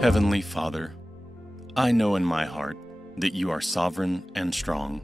Heavenly Father, I know in my heart that you are sovereign and strong.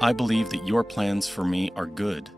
I believe that your plans for me are good,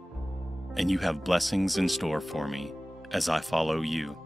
and you have blessings in store for me as I follow you.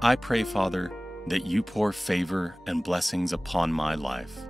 I pray, Father, that you pour favor and blessings upon my life.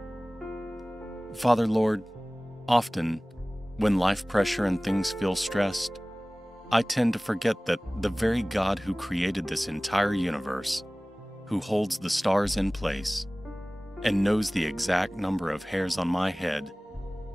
Father, Lord, often when life pressure and things feel stressed, I tend to forget that the very God who created this entire universe, who holds the stars in place, and knows the exact number of hairs on my head,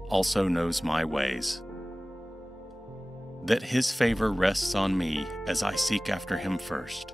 also knows my ways. That his favor rests on me as I seek after him first.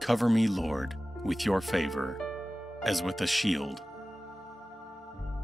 Cover me, Lord, with your favor, as with a shield.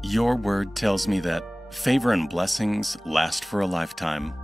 Your word tells me that favor and blessings last for a lifetime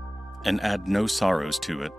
and add no sorrows to it.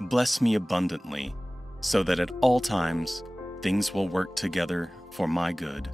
Bless me abundantly, so that at all times things will work together for my good.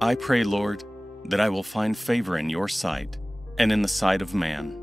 I pray, Lord, that I will find favor in your sight and in the sight of man.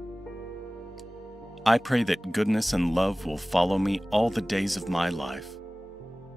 I pray that goodness and love will follow me all the days of my life.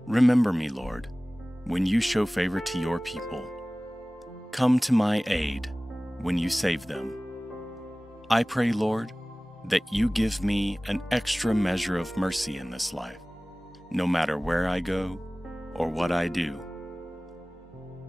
Remember me, Lord, when you show favor to your people. Come to my aid when you save them. I pray, Lord, that you give me an extra measure of mercy in this life, no matter where I go or what I do.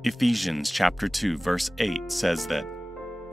Ephesians chapter 2 verse 8 says that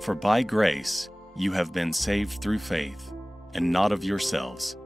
for by grace you have been saved through faith and not of yourselves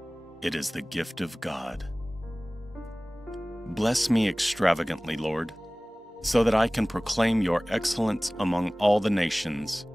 it is the gift of God. Bless me extravagantly, Lord, so that I can proclaim your excellence among all the nations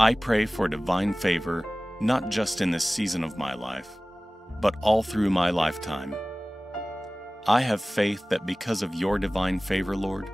I pray for divine favor, not just in this season of my life, but all through my lifetime. I have faith that because of your divine favor, Lord,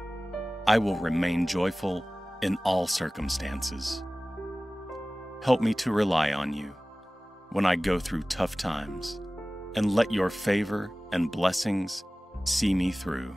I will remain joyful in all circumstances. Help me to rely on you when I go through tough times, and let your favor and blessings see me through.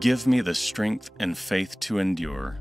Give me the strength and faith to endure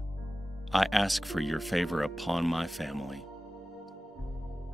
I ask for your favor upon my family.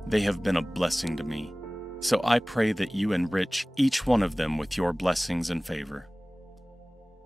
They have been a blessing to me, so I pray that you enrich each one of them with your blessings and favor.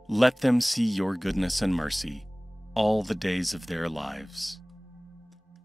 Let them see your goodness and mercy all the days of their lives.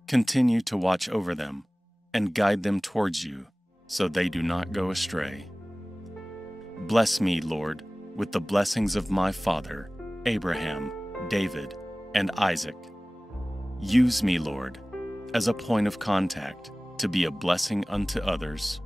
Continue to watch over them and guide them towards you so they do not go astray. Bless me, Lord, with the blessings of my father, Abraham, David, and Isaac Use me, Lord, as a point of contact to be a blessing unto others.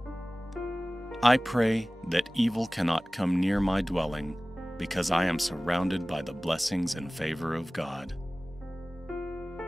I pray that evil cannot come near my dwelling because I am surrounded by the blessings and favor of God.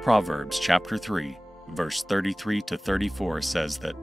Proverbs chapter 3, verse 33 to 34 says that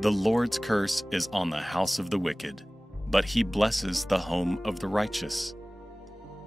the Lord's curse is on the house of the wicked, but he blesses the home of the righteous.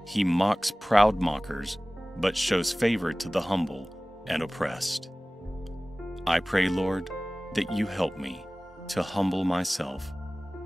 He mocks proud mockers, but shows favor to the humble and oppressed. I pray, Lord, that you help me to humble myself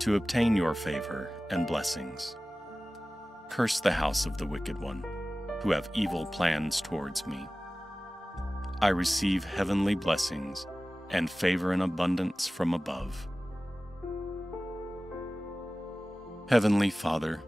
to obtain your favor and blessings. Curse the house of the wicked one, who have evil plans towards me. I receive heavenly blessings and favor in abundance from above. Heavenly Father,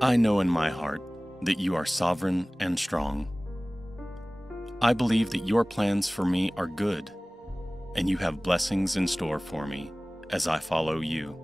I know in my heart that you are sovereign and strong I believe that your plans for me are good, and you have blessings in store for me as I follow you.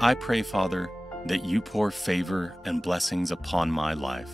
I pray, Father, that you pour favor and blessings upon my life.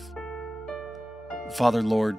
Father, Lord,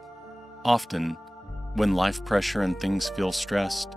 often when life pressure and things feel stressed,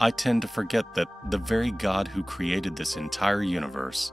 I tend to forget that the very God who created this entire universe,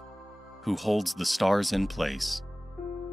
who holds the stars in place,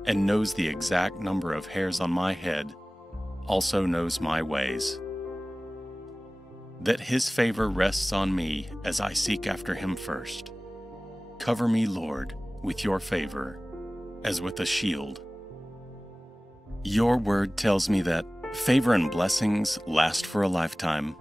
and knows the exact number of hairs on my head, also knows my ways. That his favor rests on me as I seek after him first. Cover me, Lord, with your favor, as with a shield. Your word tells me that favor and blessings last for a lifetime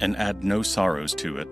and add no sorrows to it.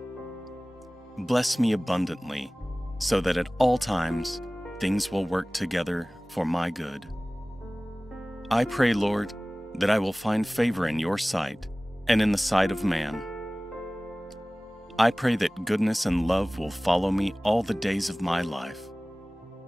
Bless me abundantly, so that at all times things will work together for my good. I pray, Lord, that I will find favor in your sight and in the sight of man. I pray that goodness and love will follow me all the days of my life.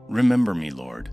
Remember me, Lord,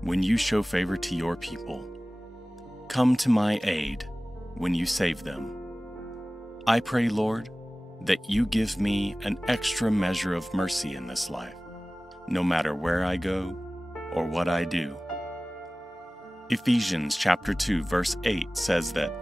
when you show favor to your people. Come to my aid when you save them. I pray, Lord, that you give me an extra measure of mercy in this life, no matter where I go or what I do. Ephesians chapter 2 verse 8 says that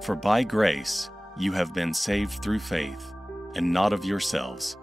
for by grace you have been saved through faith and not of yourselves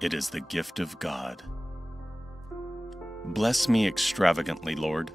it is the gift of God. Bless me extravagantly, Lord,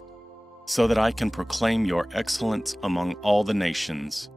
so that I can proclaim your excellence among all the nations.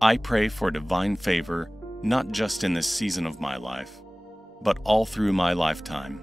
I pray for divine favor not just in this season of my life, but all through my lifetime.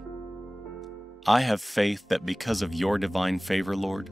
I have faith that because of your divine favor, Lord,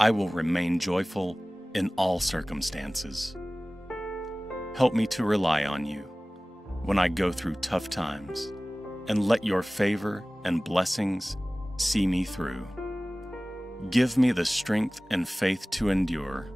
I will remain joyful in all circumstances. Help me to rely on you when I go through tough times, and let your favor and blessings see me through. Give me the strength and faith to endure.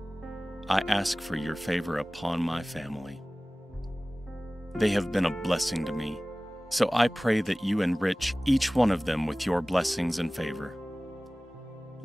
I ask for your favor upon my family. They have been a blessing to me, so I pray that you enrich each one of them with your blessings and favor.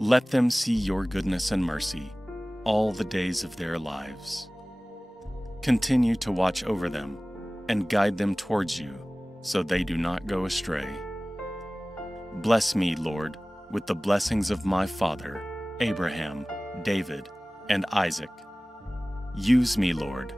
Let them see your goodness and mercy all the days of their lives. Continue to watch over them and guide them towards you so they do not go astray. Bless me, Lord, with the blessings of my father, Abraham, David, and Isaac. Use me, Lord,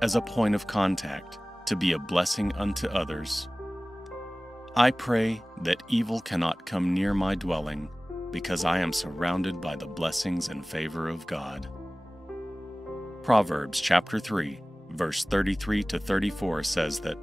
as a point of contact to be a blessing unto others. I pray that evil cannot come near my dwelling because I am surrounded by the blessings and favor of God. Proverbs chapter 3, verse 33 to 34 says that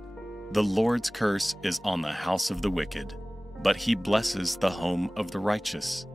the Lord's curse is on the house of the wicked, but he blesses the home of the righteous.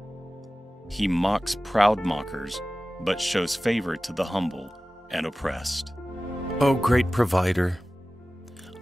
He mocks proud mockers, but shows favor to the humble and oppressed. O great provider,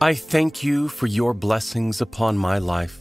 I thank you for your blessings upon my life.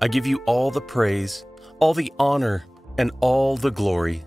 I give you all the praise, all the honor, and all the glory.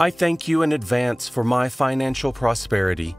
I thank you in advance for my financial prosperity.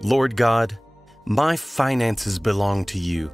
Lord God, my finances belong to you,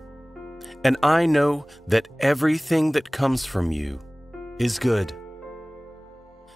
and I know that everything that comes from you is good.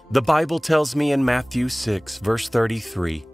The Bible tells me in Matthew 6, verse 33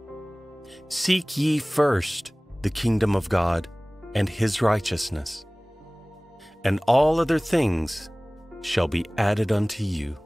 Seek ye first the kingdom of God and his righteousness, and all other things shall be added unto you.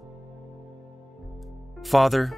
Father,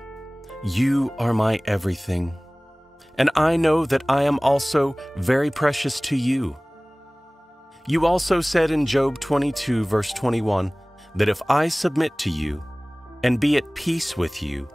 you are my everything, and I know that I am also very precious to you. You also said in Job 22, verse 21, that if I submit to you and be at peace with you,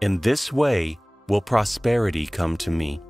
in this way will prosperity come to me.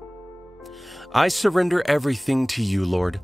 I surrender everything to you, Lord,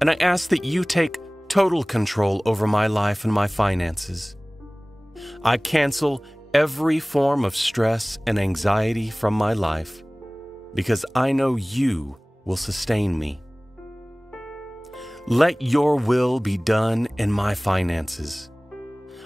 and I ask that you take total control over my life and my finances. I cancel every form of stress and anxiety from my life because I know you will sustain me. Let your will be done in my finances.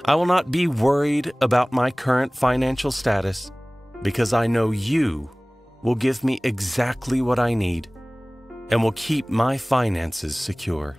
I will not be worried about my current financial status because I know you will give me exactly what I need and will keep my finances secure.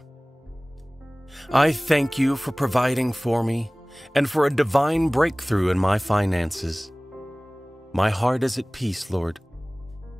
I thank you for providing for me and for a divine breakthrough in my finances. My heart is at peace, Lord,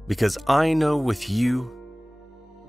because I know with you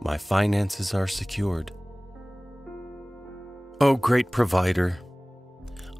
my finances are secured. O oh, great provider,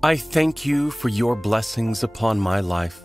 I thank you for your blessings upon my life.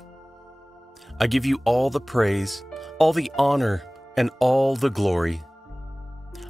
I give you all the praise, all the honor, and all the glory.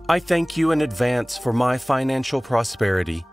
I thank you in advance for my financial prosperity.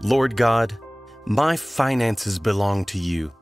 Lord God, my finances belong to you,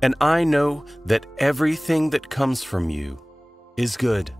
and I know that everything that comes from you is good.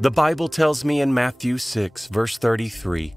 The Bible tells me in Matthew 6, verse 33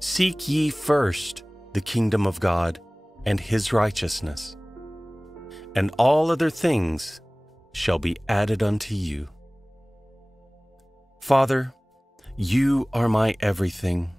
Seek ye first the kingdom of God and his righteousness and all other things shall be added unto you. Father, you are my everything,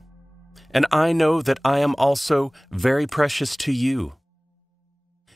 and I know that I am also very precious to you.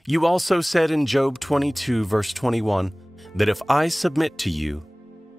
You also said in Job 22, verse 21, that if I submit to you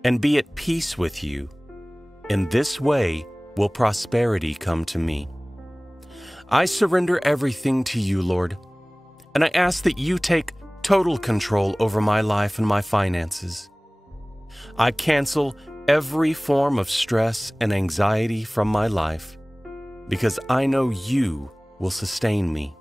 and be at peace with you. In this way will prosperity come to me. I surrender everything to you, Lord, and I ask that you take total control over my life and my finances. I cancel every form of stress and anxiety from my life because I know you will sustain me.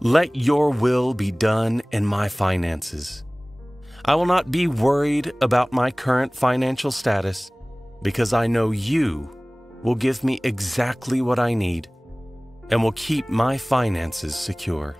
Let your will be done in my finances. I will not be worried about my current financial status because I know you will give me exactly what I need and will keep my finances secure.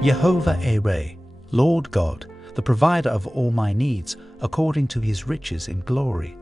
Jehovah Jireh, Lord God, the provider of all my needs, according to his riches in glory.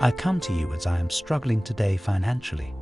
I come to you as I am struggling today financially.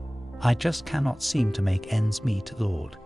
I just cannot seem to make ends meet, Lord.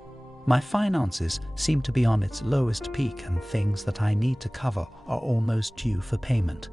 My finances seem to be on its lowest peak, and things that I need to cover are almost due for payment.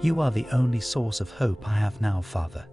You are the only source of hope I have now, Father.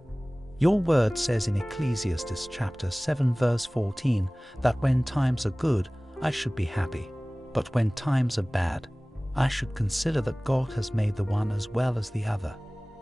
Your word says in Ecclesiastes chapter 7 verse 14 that when times are good, I should be happy, but when times are bad, I should consider that God has made the one as well as the other.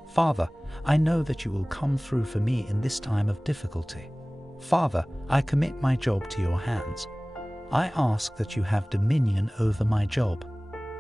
Father, I know that you will come through for me in this time of difficulty. Father, I commit my job to your hands. I ask that you have dominion over my job.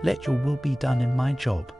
Let your will be done in my job.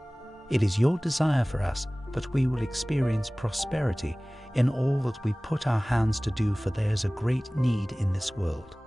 It is your desire for us that we will experience prosperity in all that we put our hands to do, for there is a great need in this world.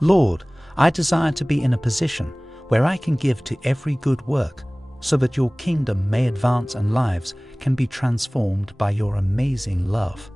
Lord, I desire to be in a position where I can give to every good work, so that your kingdom may advance and lives can be transformed by your amazing love.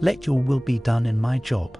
Let your will be done in my job.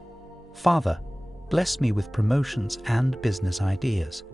Father, bless me with promotions and business ideas.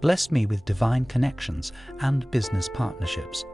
Bless me with divine connections and business partnerships.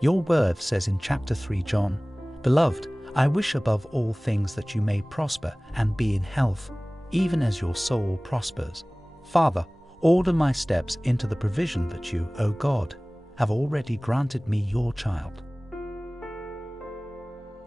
Your word says in chapter 3 John, Beloved, I wish above all things that you may prosper and be in health, even as your soul prospers. Father, order my steps into the provision that you, O God, have already granted me your child.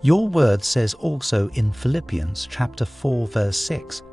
Your word says also in Philippians chapter 4 verse 6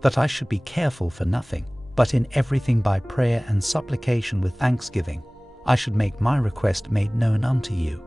that I should be careful for nothing, but in everything by prayer and supplication with thanksgiving, I should make my request made known unto you.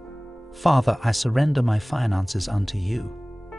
Father, I surrender my finances unto you.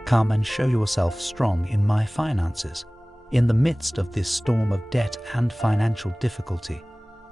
Come and show yourself strong in my finances. In the midst of this storm of debt and financial difficulty,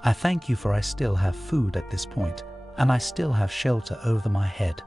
I thank you for I still have food at this point, and I still have shelter over my head.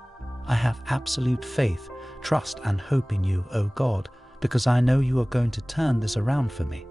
I have absolute faith, trust, and hope in you, O God, because I know you are going to turn this around for me.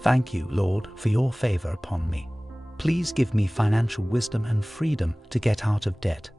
Thank you, Lord, for your favor upon me. Please give me financial wisdom and freedom to get out of debt.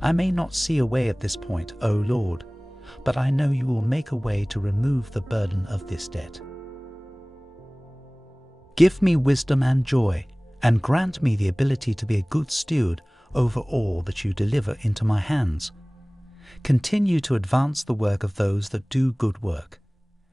I may not see a way at this point, O Lord, but I know you will make a way to remove the burden of this debt. Give me wisdom and joy, and grant me the ability to be a good steward over all that you deliver into my hands. Continue to advance the work of those that do good work.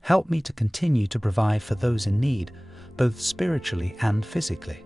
Help me to continue to provide for those in need, both spiritually and physically.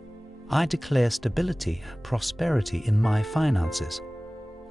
I declare stability and prosperity in my finances.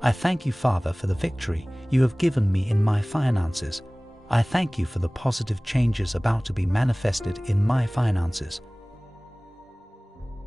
I thank you, Father, for the victory you have given me in my finances. I thank you for the positive changes about to be manifested in my finances.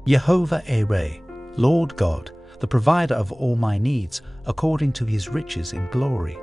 Jehovah Jireh, Lord God, the provider of all my needs, according to his riches in glory.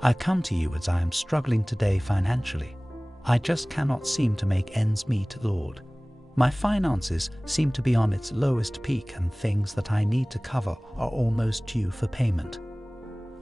I come to you as I am struggling today financially. I just cannot seem to make ends meet, Lord. My finances seem to be on its lowest peak, and things that I need to cover are almost due for payment.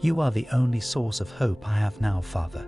You are the only source of hope I have now, Father.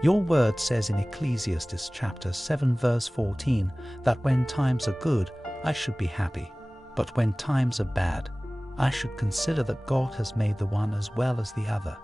Your word says in Ecclesiastes chapter 7 verse 14 that when times are good, I should be happy, but when times are bad, I should consider that God has made the one as well as the other.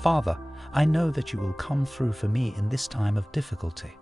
Father, I know that you will come through for me in this time of difficulty.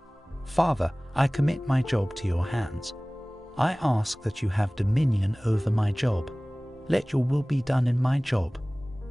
Father, I commit my job to your hands. I ask that you have dominion over my job. Let your will be done in my job.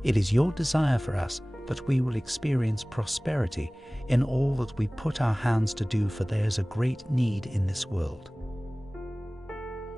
It is your desire for us that we will experience prosperity in all that we put our hands to do, for there is a great need in this world.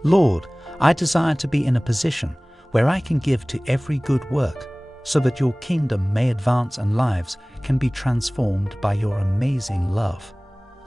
Lord, I desire to be in a position where I can give to every good work, so that your kingdom may advance and lives can be transformed by your amazing love.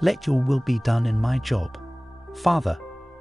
Let your will be done in my job. Father,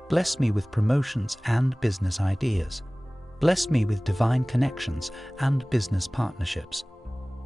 bless me with promotions and business ideas. Bless me with divine connections and business partnerships.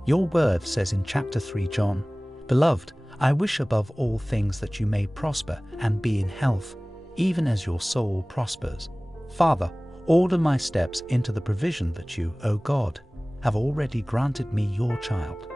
Your word says in chapter 3, John, Beloved, I wish above all things that you may prosper and be in health, even as your soul prospers. Father, order my steps into the provision that you, O God, have already granted me your child.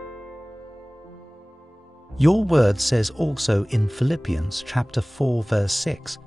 Your word says also in Philippians chapter 4 verse 6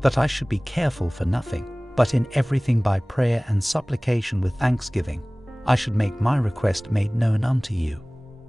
that I should be careful for nothing but in everything by prayer and supplication with thanksgiving, I should make my request made known unto you.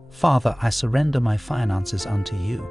Father, I surrender my finances unto you.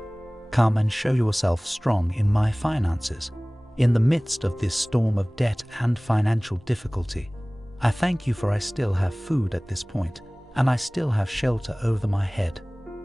Come and show yourself strong in my finances. In the midst of this storm of debt and financial difficulty, I thank you for I still have food at this point, and I still have shelter over my head.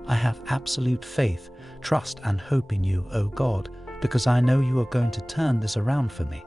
I have absolute faith, trust, and hope in you, O God, because I know you are going to turn this around for me.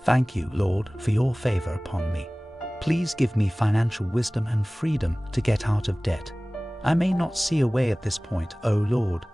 Thank you, Lord, for your favor upon me. Please give me financial wisdom and freedom to get out of debt. I may not see a way at this point, O Lord,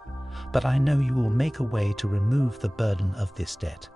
but I know you will make a way to remove the burden of this debt.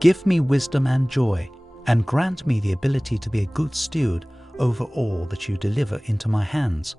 Give me wisdom and joy, and grant me the ability to be a good steward over all that you deliver into my hands.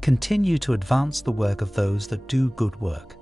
Continue to advance the work of those that do good work.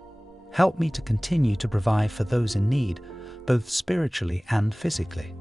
Help me to continue to provide for those in need both spiritually and physically.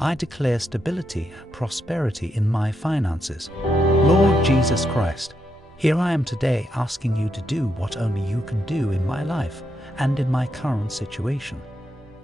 I declare stability and prosperity in my finances. Lord Jesus Christ, here I am today asking you to do what only you can do in my life and in my current situation.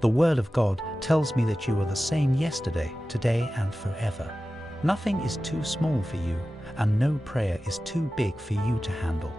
The Word of God tells me that you are the same yesterday, today, and forever. Nothing is too small for you, and no prayer is too big for you to handle.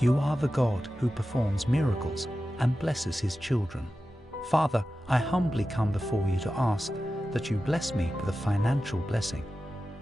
You are the God who performs miracles and blesses his children. Father, I humbly come before you to ask that you bless me with a financial blessing.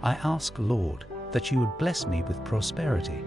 I ask, Lord, that you would bless me with prosperity.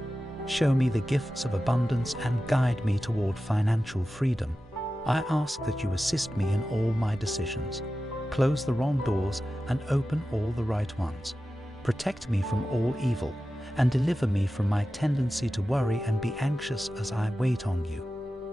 Show me the gifts of abundance and guide me toward financial freedom. I ask that you assist me in all my decisions. Close the wrong doors and open all the right ones. Protect me from all evil and deliver me from my tendency to worry and be anxious as I wait on you.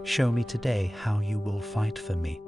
Show me today how you will fight for me.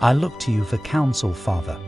I look to you for counsel, Father.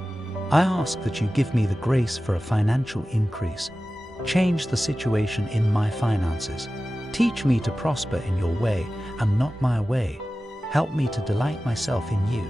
I ask that you give me the grace for a financial increase. Change the situation in my finances. Teach me to prosper in your way and not my way. Help me to delight myself in you.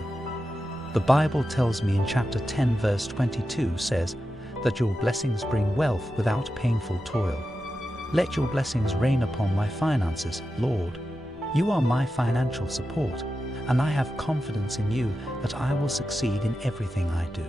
The Bible tells me in chapter 10 verse 22 says that your blessings bring wealth without painful toil. Let your blessings rain upon my finances, Lord. You are my financial support and I have confidence in you that I will succeed in everything I do.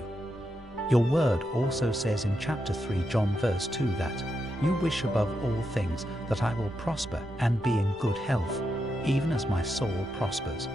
Your word also says in chapter 3, John verse 2, that you wish above all things that I will prosper and be in good health, even as my soul prospers.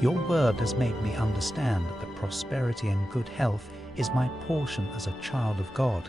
Your word has made me understand that prosperity and good health is my portion as a child of God,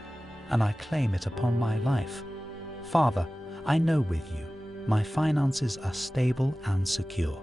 and I claim it upon my life. Father, I know with you, my finances are stable and secure.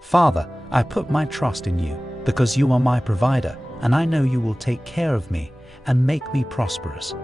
Father, I put my trust in you because you are my provider, and I know you will take care of me and make me prosperous.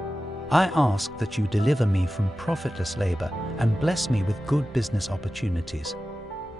I ask that you deliver me from profitless labor and bless me with good business opportunities.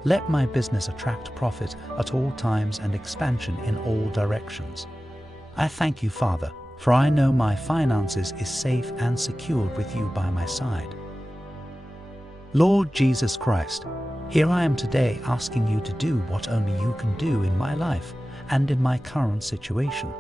Let my business attract profit at all times and expansion in all directions. I thank you, Father, for I know my finances is safe and secured with you by my side. Lord Jesus Christ, here I am today asking you to do what only you can do in my life and in my current situation.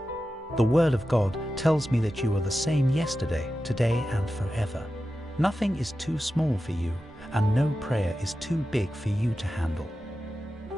The Word of God tells me that you are the same yesterday, today, and forever. Nothing is too small for you, and no prayer is too big for you to handle.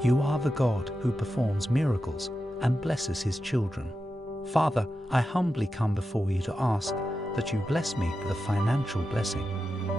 You are the God who performs miracles and blesses his children. Father, I humbly come before you to ask that you bless me with a financial blessing.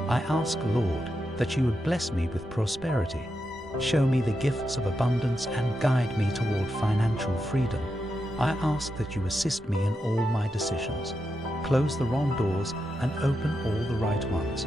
I ask, Lord, that you would bless me with prosperity, show me the gifts of abundance, and guide me toward financial freedom. I ask that you assist me in all my decisions. Close the wrong doors and open all the right ones.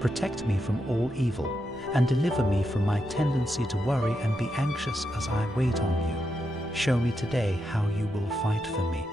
Protect me from all evil and deliver me from my tendency to worry and be anxious as I wait on you. Show me today how you will fight for me.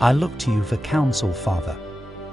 I look to you for counsel, Father.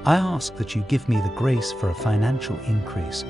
I ask that you give me the grace for a financial increase.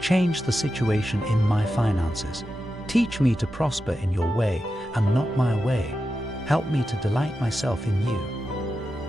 Change the situation in my finances. Teach me to prosper in your way and not my way. Help me to delight myself in you.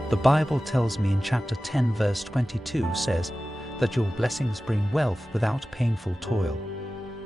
The Bible tells me in chapter 10, verse 22 says that your blessings bring wealth without painful toil.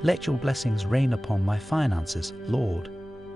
Let your blessings rain upon my finances, Lord.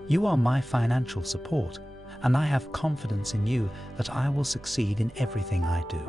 You are my financial support, and I have confidence in you that I will succeed in everything I do.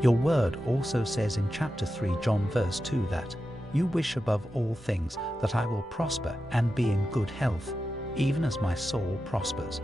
Your word also says in chapter 3, John verse 2 that you wish above all things that I will prosper and be in good health, even as my soul prospers.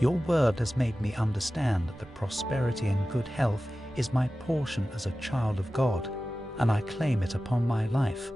Your word has made me understand that prosperity and good health is my portion as a child of God, and I claim it upon my life.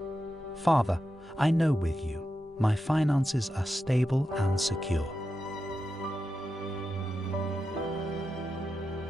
Father, I know with you, my finances are stable and secure.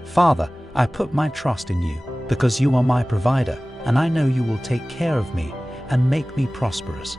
Father, I put my trust in you because you are my provider, and I know you will take care of me and make me prosperous.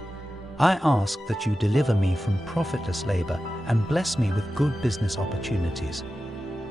I ask that you deliver me from profitless labor and bless me with good business opportunities.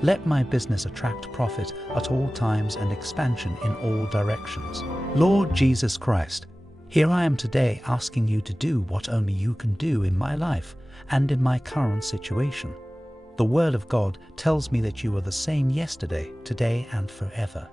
Let my business attract profit at all times and expansion in all directions. Lord Jesus Christ, here I am today asking you to do what only you can do in my life and in my current situation. The Word of God tells me that you are the same yesterday, today, and forever.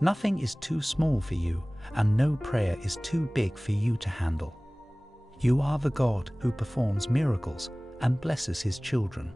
Nothing is too small for you, and no prayer is too big for you to handle. You are the God who performs miracles and blesses his children.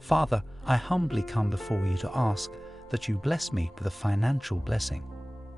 Father, I humbly come before you to ask that you bless me with a financial blessing.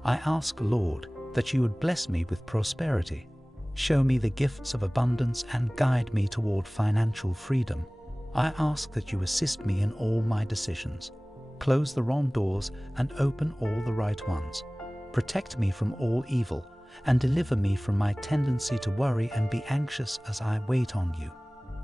I ask, Lord, that you would bless me with prosperity. Show me the gifts of abundance and guide me toward financial freedom. I ask that you assist me in all my decisions. Close the wrong doors and open all the right ones. Protect me from all evil and deliver me from my tendency to worry and be anxious as I wait on you.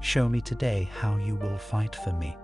Show me today how you will fight for me.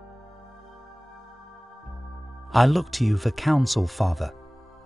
I look to you for counsel, Father.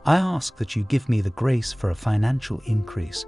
I ask that you give me the grace for a financial increase.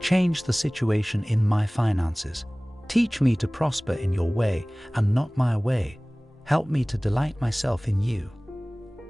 Change the situation in my finances. Teach me to prosper in your way and not my way. Help me to delight myself in you.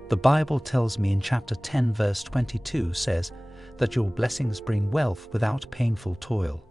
The Bible tells me in chapter 10, verse 22 says, that your blessings bring wealth without painful toil.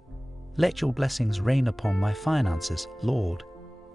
Let your blessings rain upon my finances, Lord.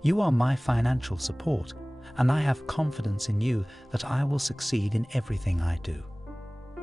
You are my financial support, and I have confidence in you that I will succeed in everything I do.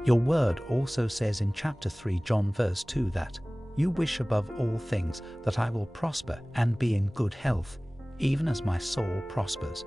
Your word also says in chapter 3, John verse 2 that you wish above all things that I will prosper and be in good health, even as my soul prospers.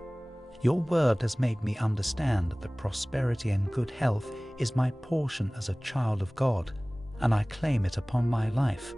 Your word has made me understand that prosperity and good health is my portion as a child of God, and I claim it upon my life.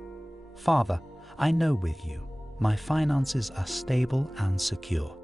Father, I know with you, my finances are stable and secure.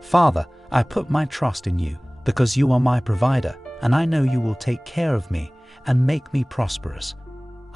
Father, I put my trust in you because you are my provider, and I know you will take care of me and make me prosperous.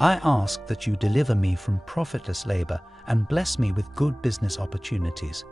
I ask that you deliver me from profitless labor and bless me with good business opportunities.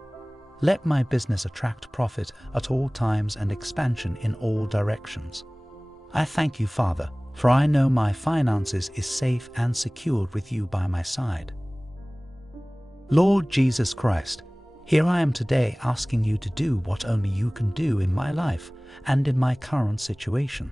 Let my business attract profit at all times and expansion in all directions. I thank you, Father, for I know my finances is safe and secured with you by my side. Lord Jesus Christ, here I am today asking you to do what only you can do in my life and in my current situation.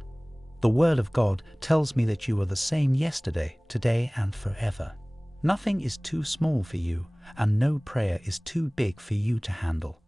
The Word of God tells me that you are the same yesterday, today, and forever. Nothing is too small for you, and no prayer is too big for you to handle.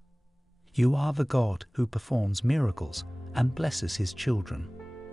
You are the God who performs miracles and blesses his children.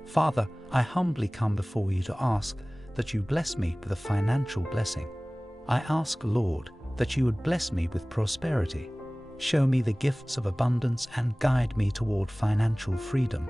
Father, I humbly come before you to ask that you bless me with a financial blessing. I ask, Lord, that you would bless me with prosperity. Show me the gifts of abundance and guide me toward financial freedom.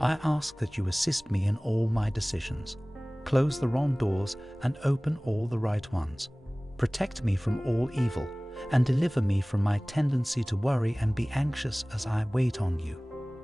I ask that you assist me in all my decisions close the wrong doors and open all the right ones. Protect me from all evil and deliver me from my tendency to worry and be anxious as I wait on you.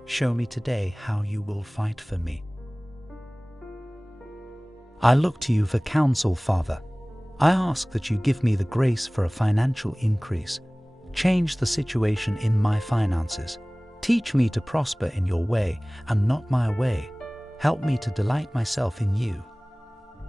Show me today how you will fight for me. I look to you for counsel, Father. I ask that you give me the grace for a financial increase. Change the situation in my finances. Teach me to prosper in your way and not my way. Help me to delight myself in you.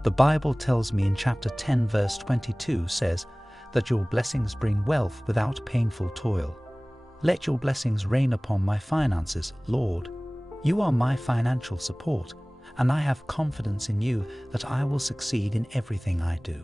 The Bible tells me in chapter 10, verse 22 says that your blessings bring wealth without painful toil. Let your blessings rain upon my finances, Lord. You are my financial support, and I have confidence in you that I will succeed in everything I do.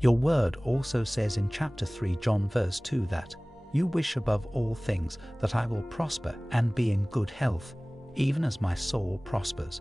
Your word also says in chapter 3, John verse 2, that you wish above all things that I will prosper and be in good health, even as my soul prospers.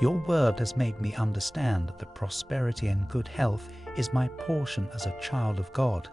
Your word has made me understand that prosperity and good health is my portion as a child of God,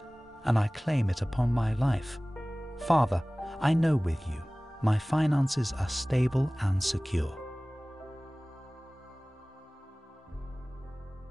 and I claim it upon my life. Father, I know with you, my finances are stable and secure.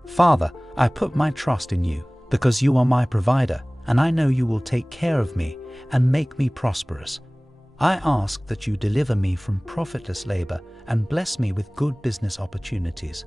Father, I put my trust in you because you are my provider, and I know you will take care of me and make me prosperous. I ask that you deliver me from profitless labor and bless me with good business opportunities.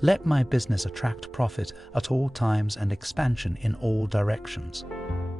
Let my business attract profit at all times and expansion in all directions.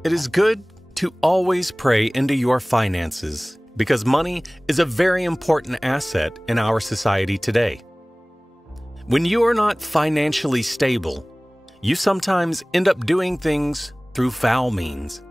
It is good to always pray into your finances because money is a very important asset in our society today. When you are not financially stable, you sometimes end up doing things through foul means,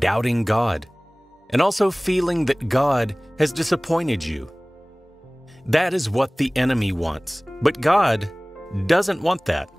doubting God, and also feeling that God has disappointed you. That is what the enemy wants, but God doesn't want that.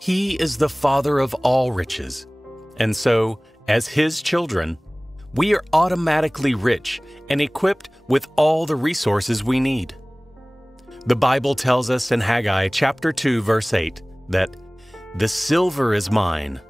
He is the Father of all riches, and so, as His children, we are automatically rich and equipped with all the resources we need. The Bible tells us in Haggai chapter 2 verse 8 that the silver is mine,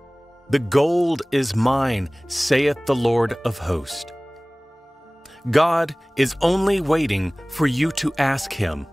the gold is mine, saith the Lord of hosts. God is only waiting for you to ask Him,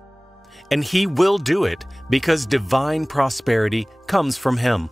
and He will do it because divine prosperity comes from Him,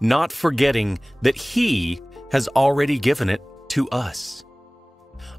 not forgetting that He has already given it to us.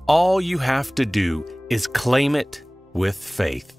All you have to do is claim it with faith.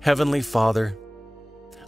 Heavenly Father,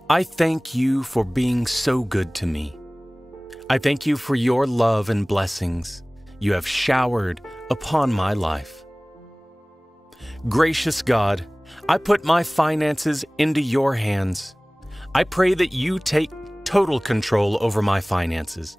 I thank you for being so good to me. I thank you for your love and blessings you have showered upon my life. Gracious God, I put my finances into your hands. I pray that you take total control over my finances.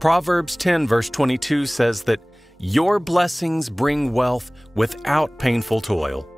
Proverbs 10, verse 22 says that your blessings bring wealth without painful toil.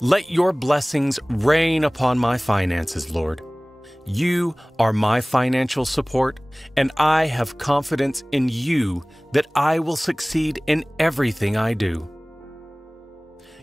Let your blessings rain upon my finances, Lord. You are my financial support, and I have confidence in you that I will succeed in everything I do.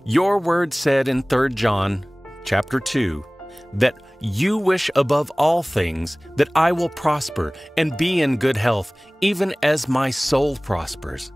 Your word said in 3 John chapter 2 that you wish above all things that I will prosper and be in good health, even as my soul prospers.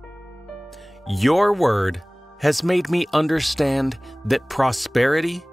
Your word has made me understand that prosperity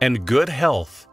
and good health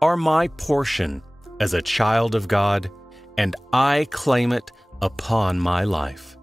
are my portion as a child of God, and I claim it upon my life.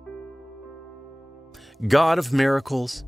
God of miracles,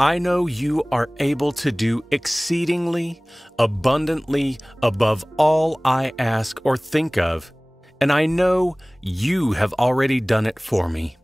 I know you are able to do exceedingly, abundantly above all I ask or think of, and I know you have already done it for me.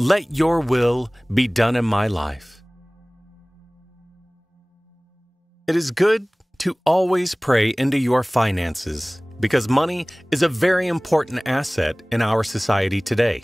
Let your will be done in my life. It is good to always pray into your finances because money is a very important asset in our society today.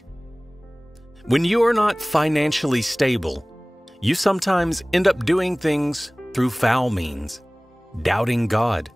When you are not financially stable, you sometimes end up doing things through foul means, doubting God,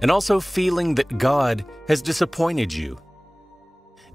and also feeling that God has disappointed you.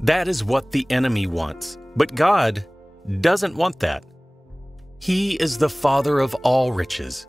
That is what the enemy wants, but God doesn't want that. He is the Father of all riches,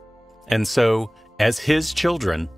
and so, as His children,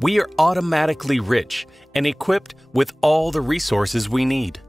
we are automatically rich and equipped with all the resources we need.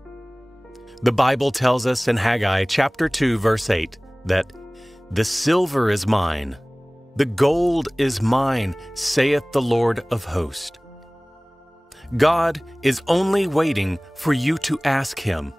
The Bible tells us in Haggai chapter 2 verse 8 that the silver is mine, the gold is mine, saith the Lord of hosts. God is only waiting for you to ask Him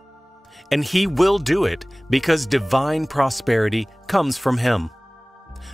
and He will do it because divine prosperity comes from Him,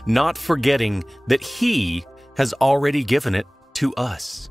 not forgetting that He has already given it to us.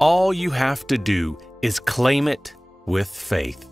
All you have to do is claim it with faith.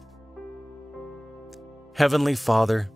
Heavenly Father,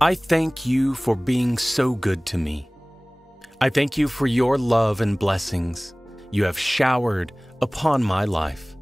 I thank you for being so good to me. I thank you for your love and blessings you have showered upon my life.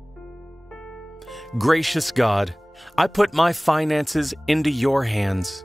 Gracious God, I put my finances into your hands.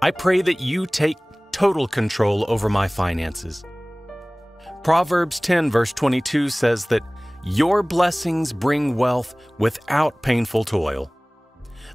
I pray that you take total control over my finances. Proverbs 10, verse 22 says that your blessings bring wealth without painful toil.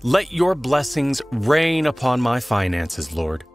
Let your blessings rain upon my finances, Lord.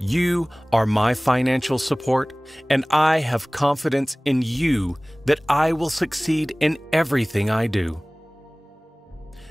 You are my financial support, and I have confidence in you that I will succeed in everything I do.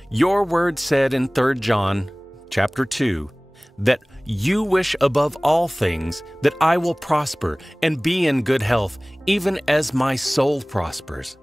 Your word said in 3 John chapter 2 that you wish above all things that I will prosper and be in good health, even as my soul prospers.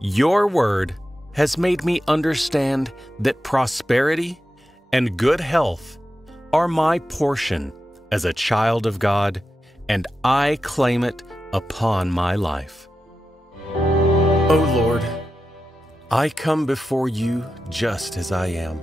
Your word has made me understand that prosperity and good health are my portion as a child of God, and I claim it upon my life. O oh Lord, I come before you just as I am.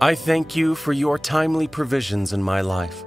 I thank you for your timely provisions in my life.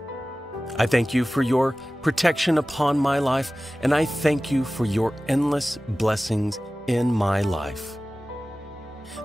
I thank you for your protection upon my life, and I thank you for your endless blessings in my life.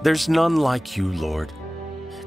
There's none like you, Lord,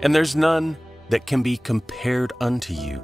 and there's none that can be compared unto you.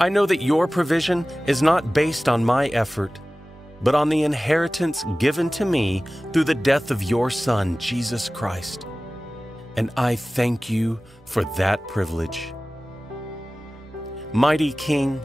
I know that your provision is not based on my effort, but on the inheritance given to me through the death of your Son, Jesus Christ. And I thank you for that privilege. Mighty King,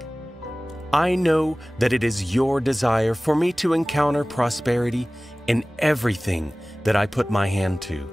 I know that it is your desire for me to encounter prosperity in everything that I put my hand to.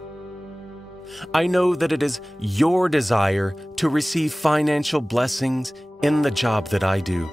I know that it is your desire to receive financial blessings in the job that I do.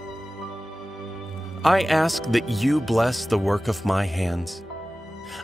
I ask that you bless the work of my hands.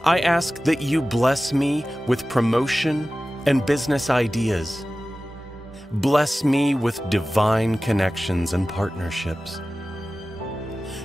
I ask that you bless me with promotion and business ideas. Bless me with divine connections and partnerships.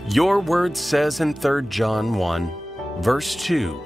Your word says in 3 John 1, verse 2,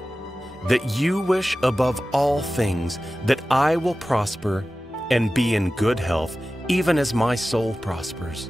that you wish above all things that I will prosper and be in good health, even as my soul prospers.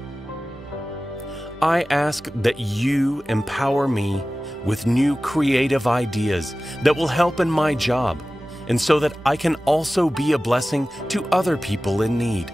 I ask that you empower me with new creative ideas that will help in my job, and so that I can also be a blessing to other people in need.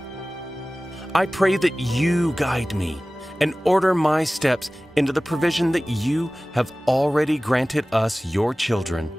I pray that you guide me and order my steps into the provision that you have already granted us, your children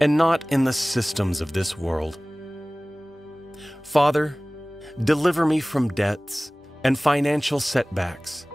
and not in the systems of this world. Father, deliver me from debts and financial setbacks,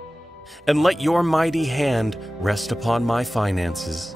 and let your mighty hand rest upon my finances.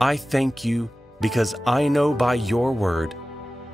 I thank you because I know by your word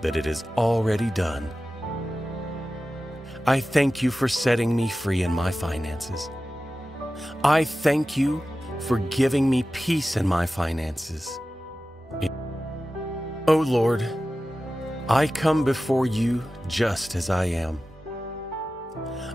that it is already done. I thank you for setting me free in my finances. I thank you for giving me peace in my finances. O oh Lord, I come before you just as I am.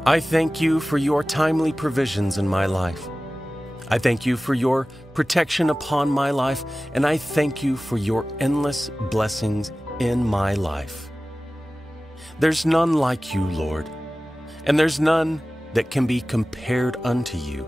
I thank you for your timely provisions in my life. I thank you for your protection upon my life, and I thank you for your endless blessings in my life. There's none like you, Lord, and there's none that can be compared unto you.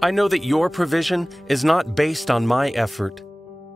I know that your provision is not based on my effort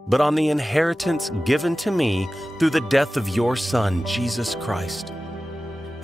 but on the inheritance given to me through the death of your Son, Jesus Christ.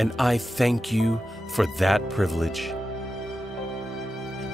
And I thank you for that privilege.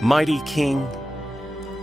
Mighty King,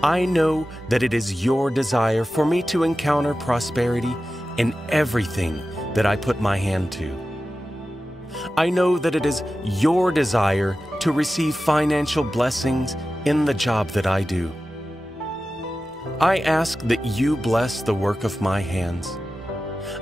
I know that it is your desire for me to encounter prosperity in everything that I put my hand to. I know that it is your desire to receive financial blessings in the job that I do. I ask that you bless the work of my hands.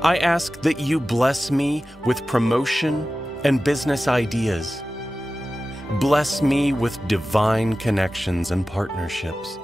I ask that you bless me with promotion and business ideas. Bless me with divine connections and partnerships.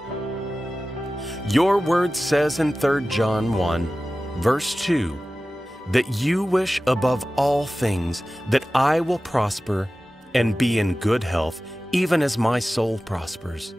Your word says in 3 John 1, verse 2, that you wish above all things that I will prosper and be in good health, even as my soul prospers.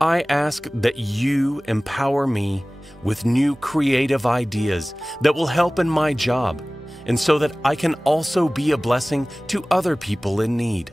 I ask that you empower me with new creative ideas that will help in my job and so that I can also be a blessing to other people in need.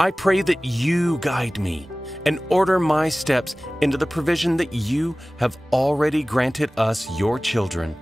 I pray that you guide me and order my steps into the provision that you have already granted us, your children,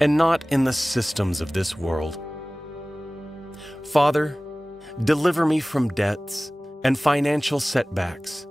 and not in the systems of this world. Father, deliver me from debts and financial setbacks,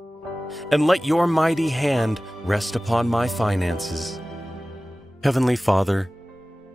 and let your mighty hand rest upon my finances. Heavenly Father,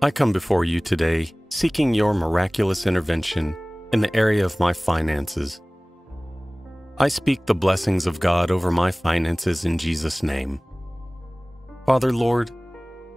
I come before you today seeking your miraculous intervention in the area of my finances. I speak the blessings of God over my finances in Jesus' name. Father, Lord,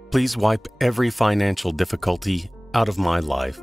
please wipe every financial difficulty out of my life.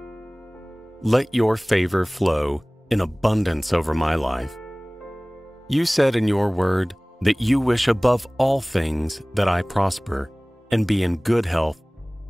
Let your favor flow in abundance over my life. You said in your word that you wish above all things that I prosper and be in good health,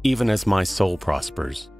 even as my soul prospers.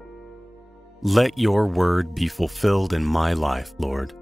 Let your word be fulfilled in my life, Lord.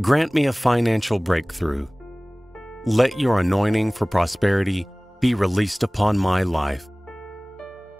Grant me a financial breakthrough. Let your anointing for prosperity be released upon my life.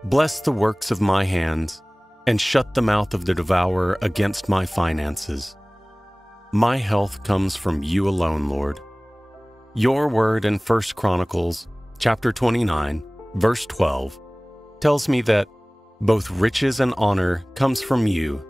Bless the works of my hands and shut the mouth of the devourer against my finances. My health comes from you alone, Lord. Your word in 1 Chronicles chapter 29, verse 12 tells me that both riches and honor comes from you,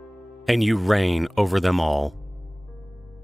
and you reign over them all.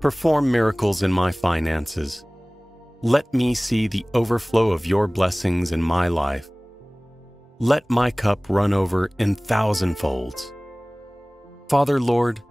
Perform miracles in my finances. Let me see the overflow of your blessings in my life. Let my cup run over in thousandfolds. Father, Lord,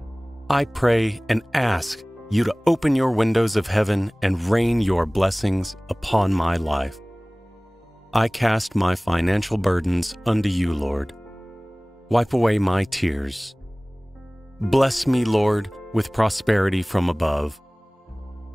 I pray and ask you to open your windows of heaven and rain your blessings upon my life. I cast my financial burdens unto you, Lord. Wipe away my tears. Bless me, Lord, with prosperity from above.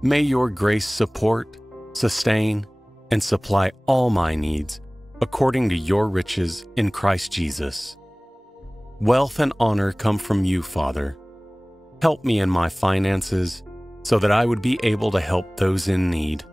May your grace support, sustain, and supply all my needs according to your riches in Christ Jesus. Wealth and honor come from you, Father. Help me in my finances so that I would be able to help those in need.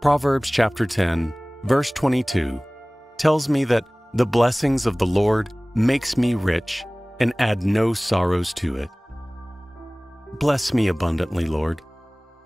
Proverbs chapter 10, verse 22 tells me that the blessings of the Lord makes me rich and add no sorrows to it. Bless me abundantly, Lord,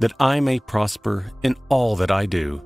that I may prosper in all that I do.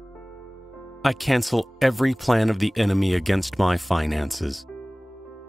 I cancel every plan of the enemy against my finances.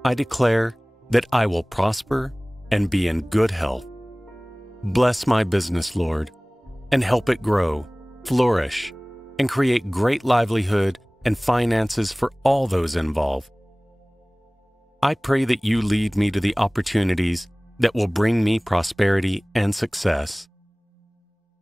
I declare that I will prosper and be in good health. Bless my business, Lord, and help it grow, flourish, and create great livelihood and finances for all those involved. I pray that you lead me to the opportunities that will bring me prosperity and success.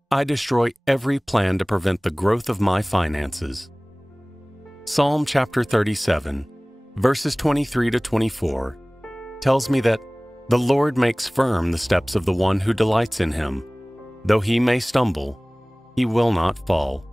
I destroy every plan to prevent the growth of my finances. Psalm chapter 37, verses 23 to 24, tells me that the Lord makes firm the steps of the one who delights in him. Though he may stumble, he will not fall,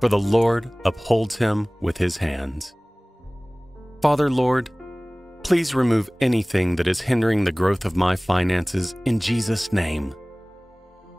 for the Lord upholds him with his hands. Father, Lord, Please remove anything that is hindering the growth of my finances in Jesus' name.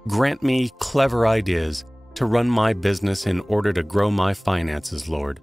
Grant me clever ideas to run my business in order to grow my finances, Lord.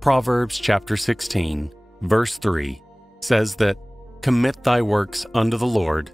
Proverbs chapter 16, verse 3 says that, Commit thy works unto the Lord,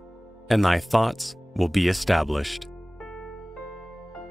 and thy thoughts will be established.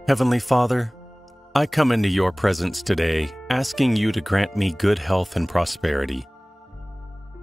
Heavenly Father, I come into your presence today asking you to grant me good health and prosperity.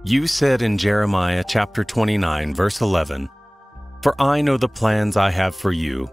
You said in Jeremiah chapter 29, verse 11, For I know the plans I have for you,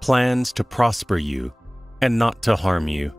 plans to prosper you and not to harm you,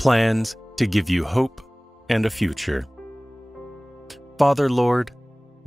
plans to give you hope and a future. Father, Lord,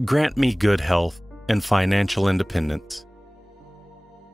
grant me good health and financial independence.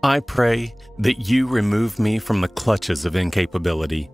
I pray that you remove me from the clutches of incapability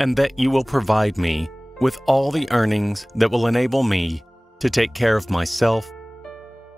and that you will provide me with all the earnings that will enable me to take care of myself,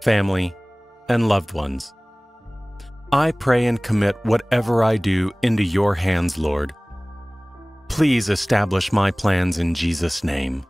family, and loved ones. I pray and commit whatever I do into your hands, Lord. Please establish my plans in Jesus' name.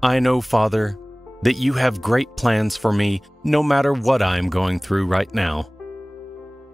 I know, Father, that you have great plans for me no matter what I am going through right now.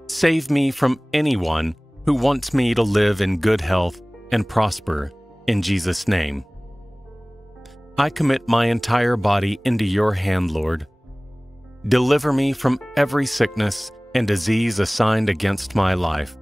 Save me from anyone who wants me to live in good health and prosper in Jesus' name. I commit my entire body into your hand, Lord. Deliver me from every sickness and disease assigned against my life.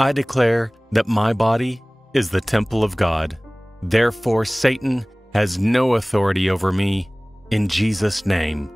I declare that my body is the temple of God. Therefore, Satan has no authority over me in Jesus' name.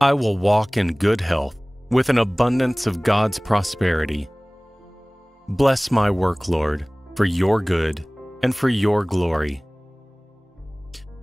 I will walk in good health with an abundance of God's prosperity. Bless my work, Lord, for your good and for your glory.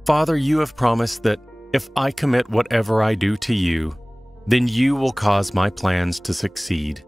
Father, you have promised that if I commit whatever I do to you, then you will cause my plans to succeed.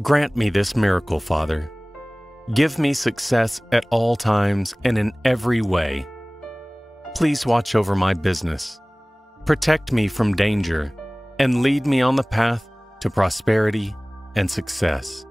Grant me this miracle, Father. Give me success at all times and in every way. Please watch over my business, protect me from danger, and lead me on the path to prosperity and success.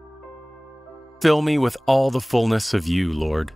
Fill me with all the fullness of you, Lord.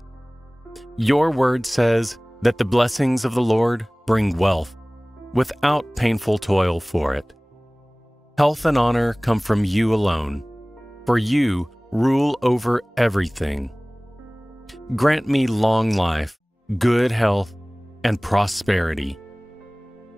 Your word says that the blessings of the Lord bring wealth without painful toil for it. Health and honor come from you alone, for you rule over everything. Grant me long life, good health, and prosperity.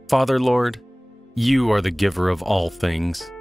Father, Lord, you are the giver of all things.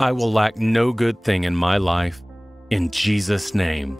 I will lack no good thing in my life, in Jesus' name.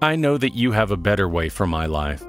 I know that you have a better way for my life.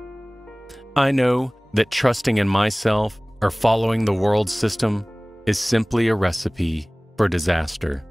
I know that trusting in myself or following the world system is simply a recipe for disaster.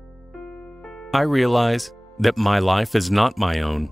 I realize that my life is not my own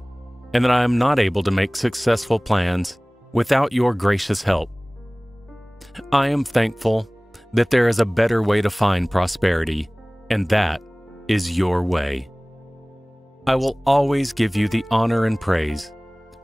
and that I am not able to make successful plans without your gracious help. I am thankful that there is a better way to find prosperity, and that is your way. I will always give you the honor and praise,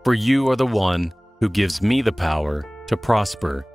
for you are the one who gives me the power to prosper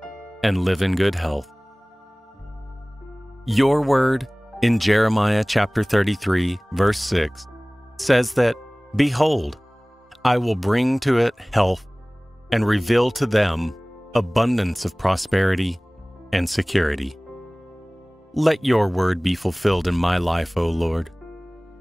and live in good health. Your word in Jeremiah chapter 33, verse 6, says that, Behold, I will bring to it health and reveal to them abundance of prosperity and security. Let your word be fulfilled in my life, O Lord.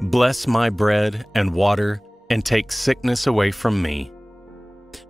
Bless my bread and water and take sickness away from me.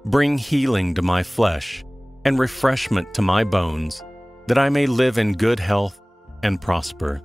Bring healing to my flesh and refreshment to my bones, that I may live in good health and prosper.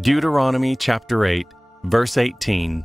Deuteronomy chapter 8, verse 18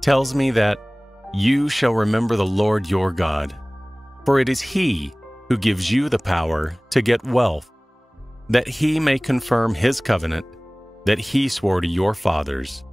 tells me that you shall remember the Lord your God, for it is He who gives you the power to get wealth, that He may confirm His covenant that He swore to your fathers,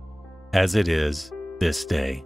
as it is this day.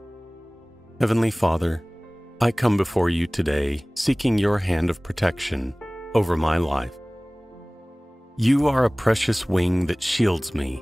Heavenly Father, I come before you today seeking your hand of protection over my life. You are a precious wing that shields me.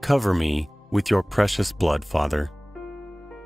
Cover me with your precious blood, Father.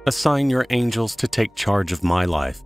Assign your angels to take charge of my life.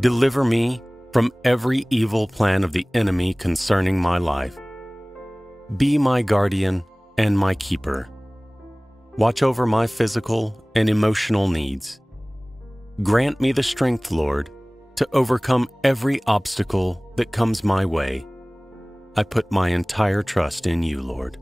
Deliver me from every evil plan of the enemy concerning my life. Be my guardian and my keeper. Watch over my physical and emotional needs. Grant me the strength, Lord, to overcome every obstacle that comes my way I put my entire trust in you, Lord.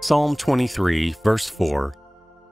Psalm 23, verse 4,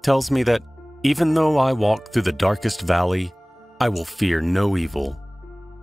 tells me that even though I walk through the darkest valley, I will fear no evil.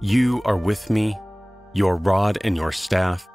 You are with me, your rod and your staff,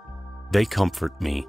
they comfort me.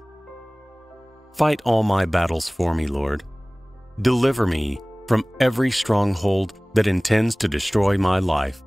Fight all my battles for me, Lord. Deliver me from every stronghold that intends to destroy my life.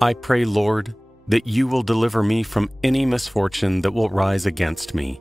I pray, Lord, that you will deliver me from any misfortune that will rise against me.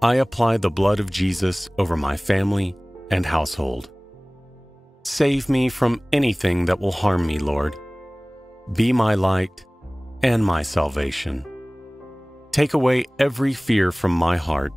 I apply the blood of Jesus over my family and household. Save me from anything that will harm me, Lord. Be my light and my salvation. Take away every fear from my heart.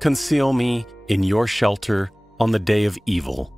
Conceal me in your shelter on the day of evil.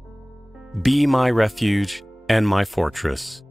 Be my refuge and my fortress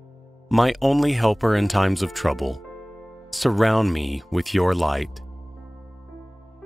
my only helper in times of trouble. Surround me with your light.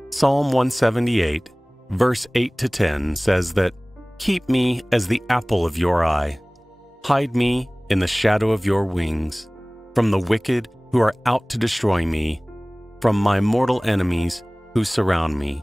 Psalm 178, verse 8 to 10 says that, Keep me as the apple of your eye. Hide me in the shadow of your wings, from the wicked who are out to destroy me, from my mortal enemies who surround me.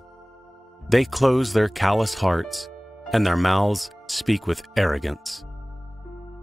They close their callous hearts, and their mouths speak with arrogance.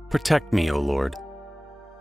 Protect me, O Lord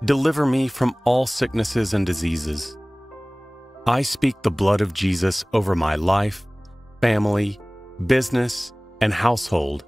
Deliver me from all sicknesses and diseases. I speak the blood of Jesus over my life, family, business, and household.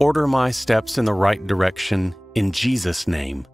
Order my steps in the right direction in Jesus' name.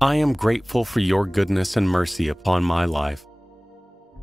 I am grateful for your goodness and mercy upon my life.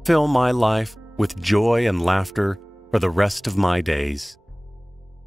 Fill my life with joy and laughter for the rest of my days.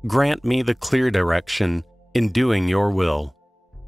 Grant me the clear direction in doing your will,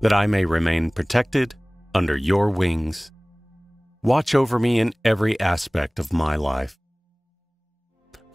that I may remain protected under your wings. Watch over me in every aspect of my life.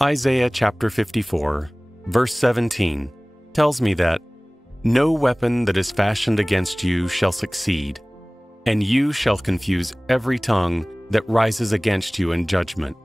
Isaiah chapter 54, verse 17, tells me that no weapon that is fashioned against you shall succeed, and you shall confuse every tongue that rises against you in judgment.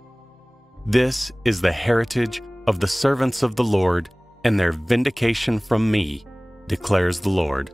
This is the heritage of the servants of the Lord, and their vindication from me, declares the Lord.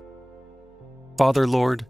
Father, Lord,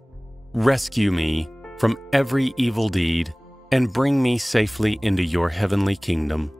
rescue me from every evil deed and bring me safely into your heavenly kingdom.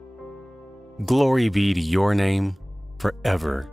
Glory be to your name forever.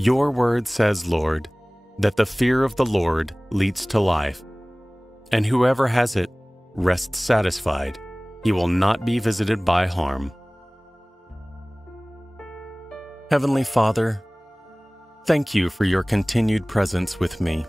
Your word says, Lord, that the fear of the Lord leads to life, and whoever has it rests satisfied. He will not be visited by harm. Heavenly Father, thank you for your continued presence with me.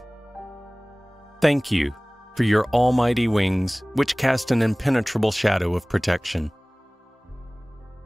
Thank you for your almighty wings, which cast an impenetrable shadow of protection.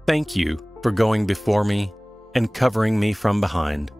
Thank you for going before me and covering me from behind.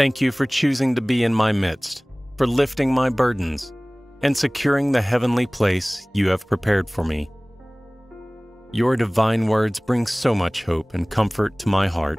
Thank you for choosing to be in my midst, for lifting my burdens, and securing the heavenly place you have prepared for me. Your divine words bring so much hope and comfort to my heart.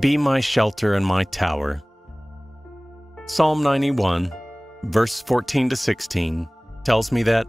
Be my shelter and my tower. Psalm 91, verse 14 to 16, tells me that,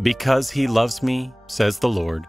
Because he loves me, says the Lord,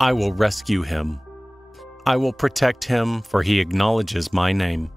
I will rescue him. I will protect him, for he acknowledges my name.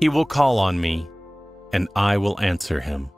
He will call on me, and I will answer him.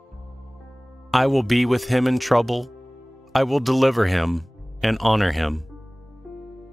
I will be with him in trouble. I will deliver him and honor him.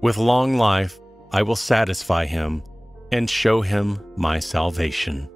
With long life, I will satisfy him and show him my salvation.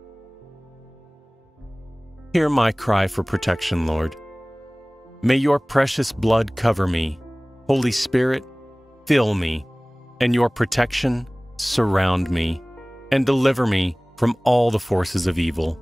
Hear my cry for protection, Lord. May your precious blood cover me. Holy Spirit, fill me, and your protection surround me, and deliver me from all the forces of evil.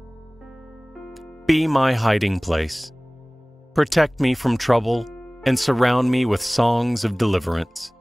Be my hiding place. Protect me from trouble and surround me with songs of deliverance.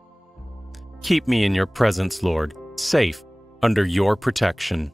Keep me in your presence, Lord, safe under your protection.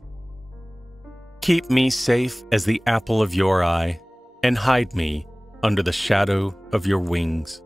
Keep me safe as the apple of your eye, and hide me under the shadow of your wings.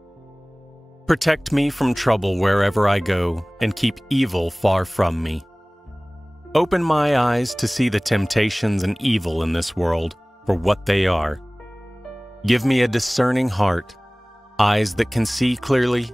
Protect me from trouble wherever I go, and keep evil far from me. Open my eyes to see the temptations and evil in this world for what they are. Give me a discerning heart, eyes that can see clearly,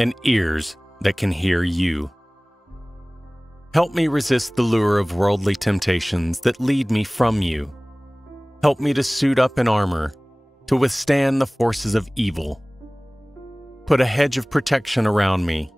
and ears that can hear you. Help me resist the lure of worldly temptations that lead me from you. Help me to suit up in armor, to withstand the forces of evil. Put a hedge of protection around me.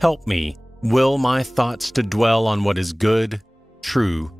Help me will my thoughts to dwell on what is good, true,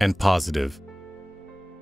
and positive.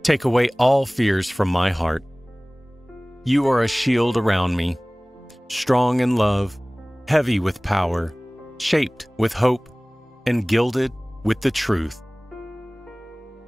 Take away all fears from my heart. You are a shield around me, strong in love, heavy with power, shaped with hope, and gilded with the truth.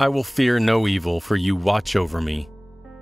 I will fear no evil, for you watch over me.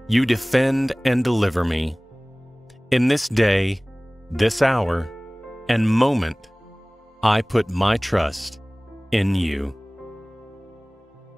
You defend and deliver me. In this day, this hour, and moment, I put my trust in you.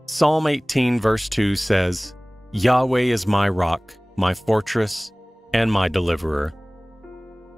Psalm 18, verse 2 says, Yahweh is my rock, my fortress, and my deliverer.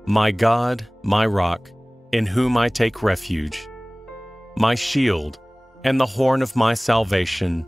My God, my rock, in whom I take refuge my shield, and the horn of my salvation,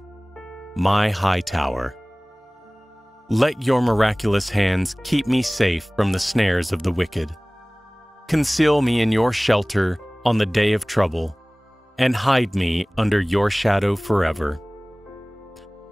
my high tower. Let your miraculous hands keep me safe from the snares of the wicked. Conceal me in your shelter on the day of trouble, and hide me under your shadow forever.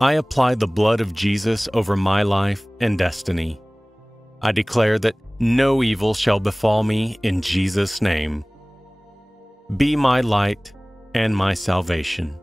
I apply the blood of Jesus over my life and destiny. I declare that no evil shall befall me in Jesus' name. Be my light and my salvation.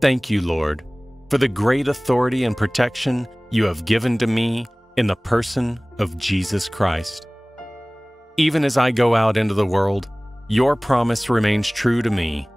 Thank you, Lord, for the great authority and protection you have given to me in the person of Jesus Christ. Even as I go out into the world, your promise remains true to me.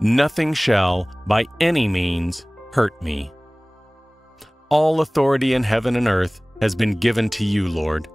Nothing shall, by any means, hurt me. All authority in heaven and earth has been given to you, Lord,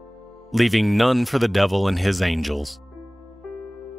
leaving none for the devil and his angels.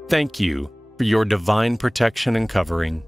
Thank you for your divine protection and covering.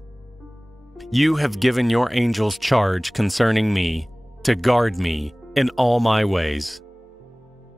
You have given your angels charge concerning me to guard me in all my ways.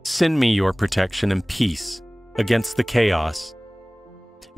Send me your protection and peace against the chaos.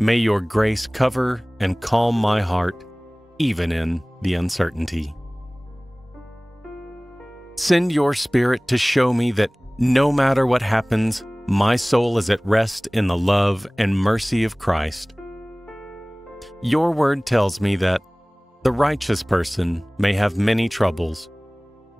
May your grace cover and calm my heart, even in the uncertainty. Send your Spirit to show me that no matter what happens, my soul is at rest in the love and mercy of Christ. Your word tells me that the righteous person may have many troubles,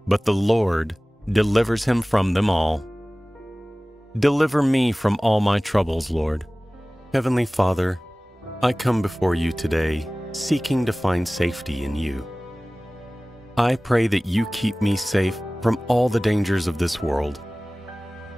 but the Lord delivers him from them all. Deliver me from all my troubles, Lord. Heavenly Father, I come before you today seeking to find safety in you. I pray that you keep me safe from all the dangers of this world.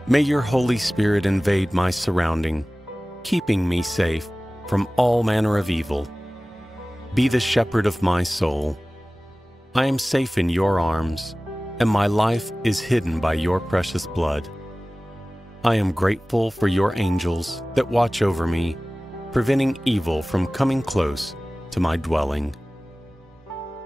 May your Holy Spirit invade my surrounding, keeping me safe from all manner of evil. Be the shepherd of my soul. I am safe in your arms, and my life is hidden by your precious blood. I am grateful for your angels that watch over me, preventing evil from coming close to my dwelling.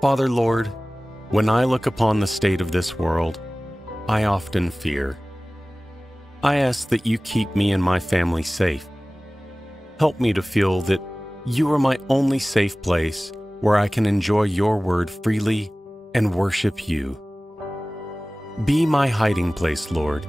Father Lord, when I look upon the state of this world, I often fear. I ask that you keep me and my family safe. Help me to feel that you are my only safe place where I can enjoy your word freely and worship you. Be my hiding place, Lord.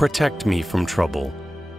Protect me from trouble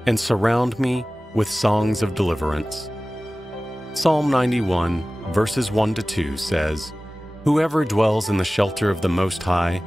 and surround me with songs of deliverance. Psalm 91, verses 1 to 2 says, Whoever dwells in the shelter of the Most High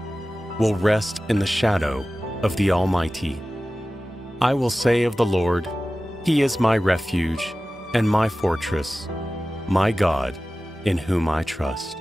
will rest in the shadow of the Almighty. I will say of the Lord, He is my refuge and my fortress, my God, in whom I trust.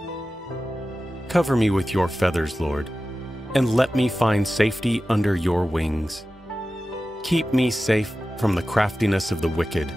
Cover me with your feathers, Lord, and let me find safety under your wings. Keep me safe from the craftiness of the wicked,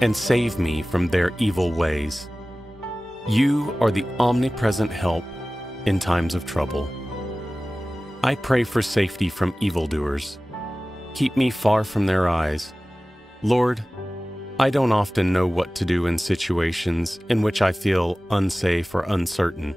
and save me from their evil ways. You are the omnipresent help in times of trouble. I pray for safety from evildoers. Keep me far from their eyes. Lord, I don't often know what to do in situations in which I feel unsafe or uncertain.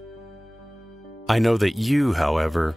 I know that you, however,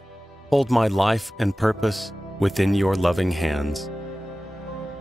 hold my life and purpose within your loving hands.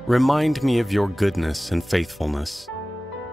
Remind me of your goodness and faithfulness,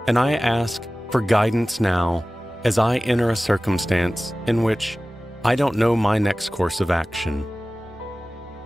and I ask for guidance now as I enter a circumstance in which I don't know my next course of action.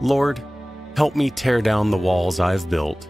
Lord, help me tear down the walls I've built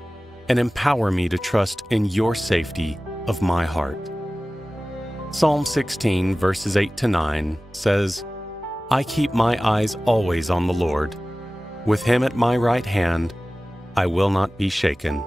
and empower me to trust in your safety of my heart. Psalm 16, verses 8 to 9 says, I keep my eyes always on the Lord. With him at my right hand, I will not be shaken.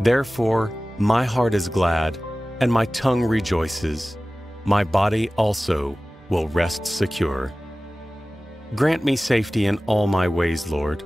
Therefore, my heart is glad, and my tongue rejoices. My body also will rest secure. Grant me safety in all my ways, Lord.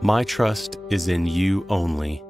My trust is in you only.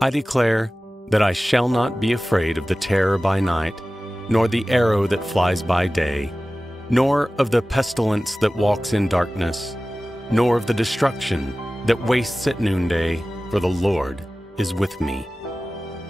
I declare that I shall not be afraid of the terror by night, nor the arrow that flies by day, nor of the pestilence that walks in darkness, nor of the destruction that wastes at noonday, for the Lord is with me.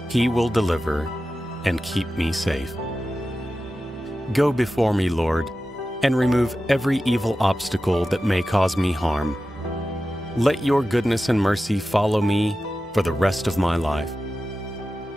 He will deliver and keep me safe. Go before me, Lord, and remove every evil obstacle that may cause me harm. Let your goodness and mercy follow me for the rest of my life.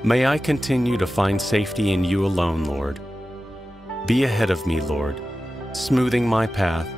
May I continue to find safety in you alone, Lord. Be ahead of me, Lord, smoothing my path,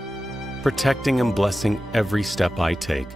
protecting and blessing every step I take.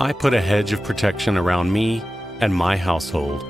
I put a hedge of protection around me and my household.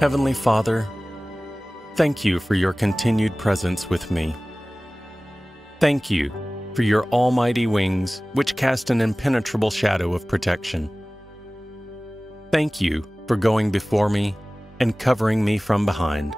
Heavenly Father, thank you for your continued presence with me. Thank you for your almighty wings, which cast an impenetrable shadow of protection. Thank you for going before me and covering me from behind.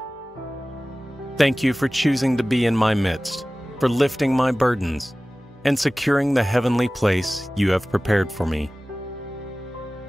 Thank you for choosing to be in my midst, for lifting my burdens, and securing the heavenly place you have prepared for me.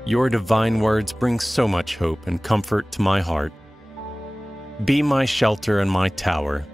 Your divine words bring so much hope and comfort to my heart. Be my shelter and my tower.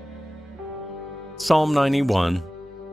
Psalm 91,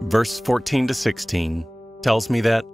verse 14 to 16, tells me that,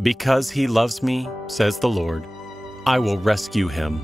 Because he loves me, says the Lord, I will rescue him.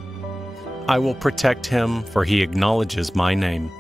I will protect him, for he acknowledges my name.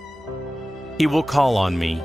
He will call on me,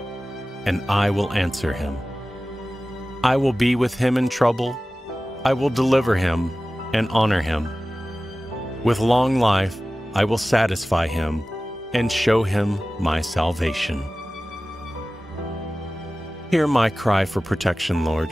and I will answer him. I will be with him in trouble. I will deliver him and honor him. With long life, I will satisfy him and show him my salvation. Hear my cry for protection, Lord.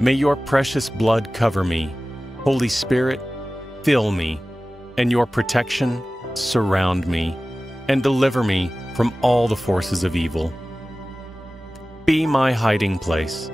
May your precious blood cover me. Holy Spirit, fill me, and your protection surround me, and deliver me from all the forces of evil. Be my hiding place.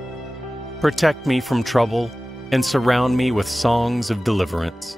Protect me from trouble and surround me with songs of deliverance.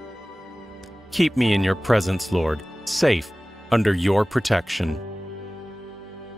Keep me in your presence, Lord, safe under your protection.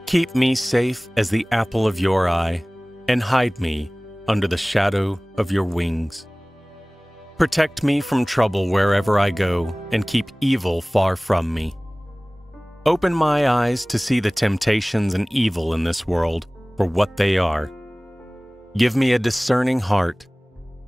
Keep me safe as the apple of your eye, and hide me under the shadow of your wings. Protect me from trouble wherever I go, and keep evil far from me. Open my eyes to see the temptations and evil in this world for what they are. Give me a discerning heart,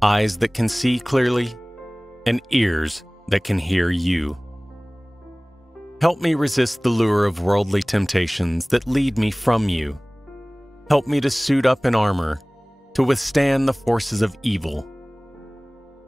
eyes that can see clearly, and ears that can hear you. Help me resist the lure of worldly temptations that lead me from you. Help me to suit up in armor, to withstand the forces of evil.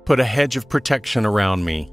Put a hedge of protection around me.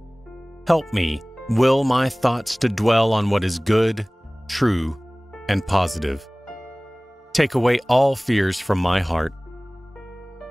Help me will my thoughts to dwell on what is good, true, and positive. Take away all fears from my heart.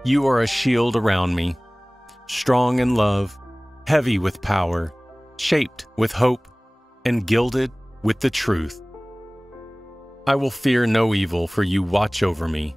You are a shield around me, strong in love, heavy with power, shaped with hope, and gilded with the truth. I will fear no evil, for you watch over me.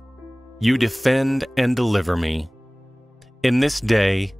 You defend and deliver me. In this day,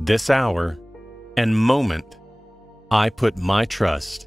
this hour, and moment, I put my trust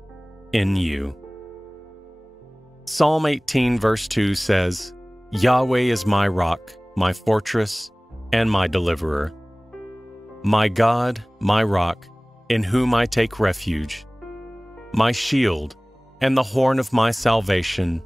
in you. Psalm 18, verse 2 says, Yahweh is my rock, my fortress, and my deliverer. My God, my rock, in whom I take refuge, my shield, and the horn of my salvation,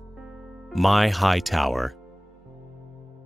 my high tower.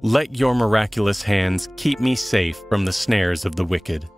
Let your miraculous hands keep me safe from the snares of the wicked.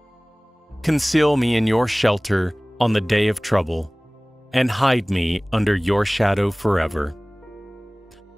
Conceal me in your shelter on the day of trouble, and hide me under your shadow forever.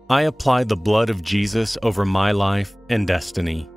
I apply the blood of Jesus over my life and destiny.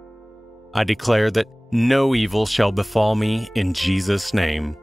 I declare that no evil shall befall me in Jesus' name.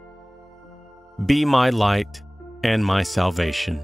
Be my light and my salvation.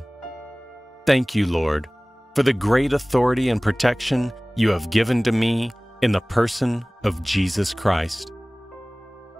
Thank you, Lord, for the great authority and protection you have given to me in the person of Jesus Christ.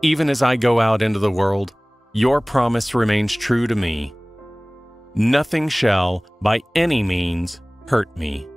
Even as I go out into the world, your promise remains true to me. Nothing shall, by any means, hurt me.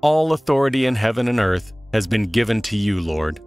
All authority in heaven and earth has been given to you, Lord,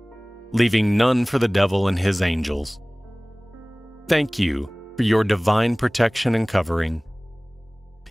leaving none for the devil and his angels. Thank you for your divine protection and covering.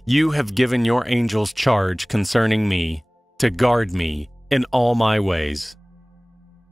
You have given your angels charge concerning me to guard me in all my ways.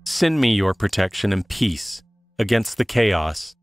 Send me your protection and peace against the chaos.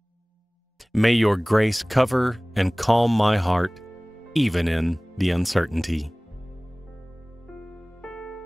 May your grace cover and calm my heart, even in the uncertainty.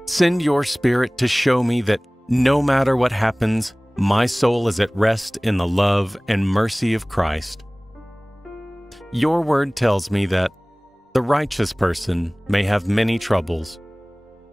Send your Spirit to show me that no matter what happens, my soul is at rest in the love and mercy of Christ. Your word tells me that the righteous person may have many troubles,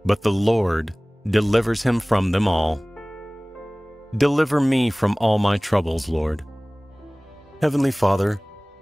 but the Lord delivers him from them all. Deliver me from all my troubles, Lord. Heavenly Father,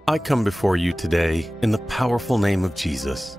I come before you today in the powerful name of Jesus.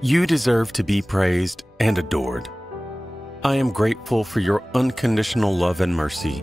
You deserve to be praised and adored. I am grateful for your unconditional love and mercy.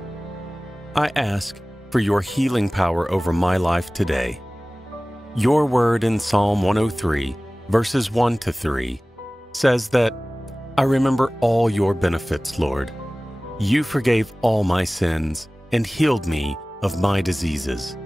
I ask for your healing power over my life today. Your word in Psalm 103, verses 1 to 3, says that I remember all your benefits, Lord. You forgave all my sins and healed me of my diseases.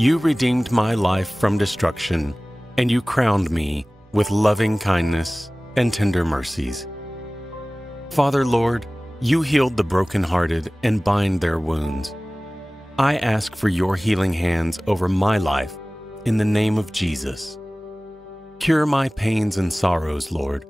You redeemed my life from destruction, and you crowned me with loving kindness and tender mercies. Father, Lord, you healed the brokenhearted and bind their wounds. I ask for your healing hands over my life in the name of Jesus. Cure my pains and sorrows, Lord.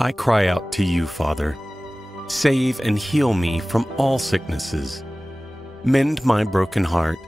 I cry out to you, Father. Save and heal me from all sicknesses. Mend my broken heart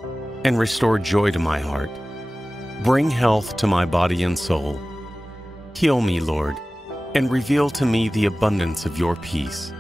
and restore joy to my heart. Bring health to my body and soul. Heal me, Lord, and reveal to me the abundance of your peace.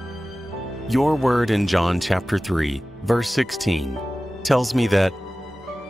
Your word in John chapter 3, verse 16, tells me that,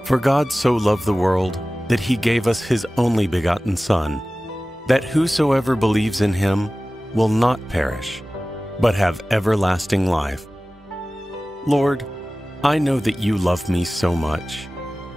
For God so loved the world that he gave us his only begotten Son, that whosoever believes in him will not perish, but have everlasting life. Lord, I know that you love me so much.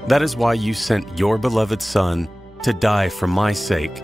That is why you sent your beloved Son to die for my sake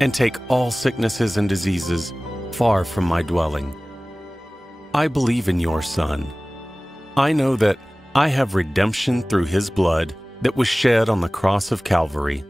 and take all sicknesses and diseases far from my dwelling. I believe in your Son. I know that I have redemption through his blood that was shed on the cross of Calvary.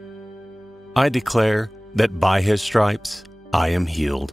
I declare that by his stripes I am healed.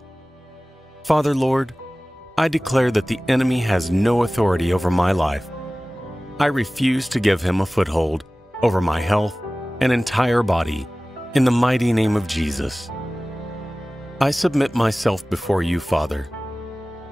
Father Lord, I declare that the enemy has no authority over my life. I refuse to give him a foothold over my health and entire body in the mighty name of Jesus. I submit myself before you, Father.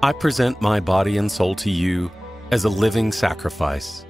I present my body and soul to you as a living sacrifice.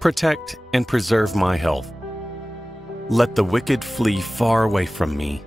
Protect and preserve my health. Let the wicked flee far away from me.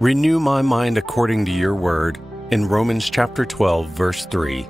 Renew my mind according to your word in Romans chapter 12, verse 3,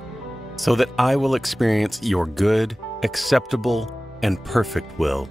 so that I will experience your good, acceptable, and perfect will.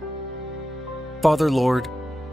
Father Lord,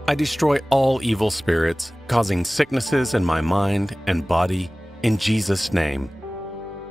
I destroy all evil spirits causing sicknesses in my mind and body in Jesus' name.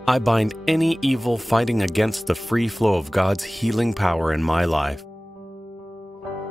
I bind any evil fighting against the free flow of God's healing power in my life.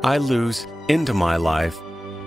I lose into my life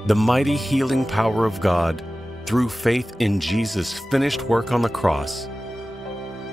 the mighty healing power of God through faith in Jesus' finished work on the cross.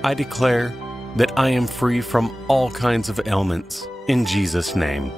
I declare that I am free from all kinds of ailments in Jesus' name.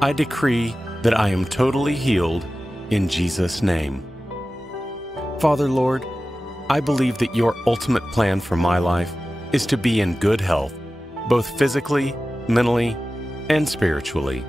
I decree that I am totally healed in Jesus' name. Father, Lord, I believe that your ultimate plan for my life is to be in good health, both physically, mentally, and spiritually.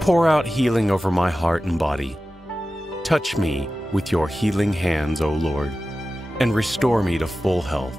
Pour out healing over my heart and body. Touch me with your healing hands, O Lord, and restore me to full health.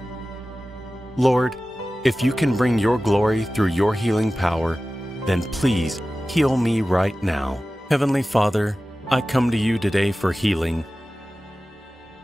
Lord, if you can bring your glory through your healing power, then please Heal me right now. Heavenly Father, I come to you today for healing.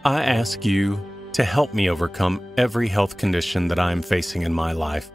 I ask you to help me overcome every health condition that I am facing in my life.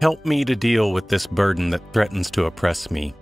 Help me to deal with this burden that threatens to oppress me.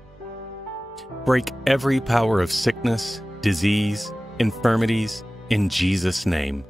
Break every power of sickness, disease, infirmities in Jesus' name.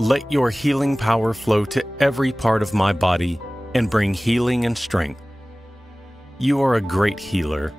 Let your healing power flow to every part of my body and bring healing and strength. You are a great healer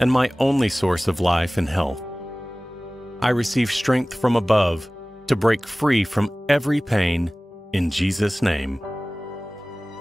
and my only source of life and health. I receive strength from above to break free from every pain in Jesus' name.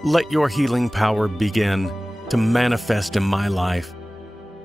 Let your healing power begin to manifest in my life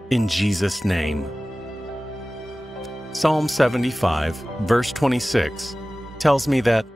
in Jesus' name. Psalm 75, verse 26, tells me that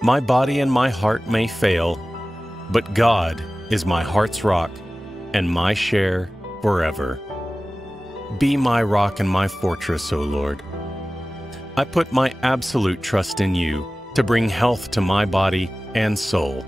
my body and my heart may fail, but God is my heart's rock and my share forever. Be my rock and my fortress, O Lord. I put my absolute trust in you to bring health to my body and soul.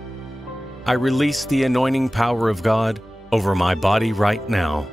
I release the anointing power of God over my body right now.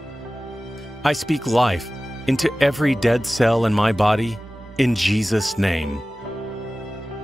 I speak life into every dead cell in my body in Jesus' name.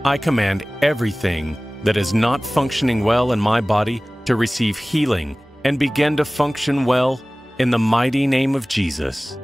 I command everything that is not functioning well in my body to receive healing and begin to function well in the mighty name of Jesus.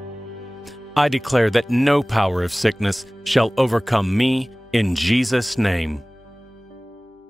I declare that no power of sickness shall overcome me in Jesus' name.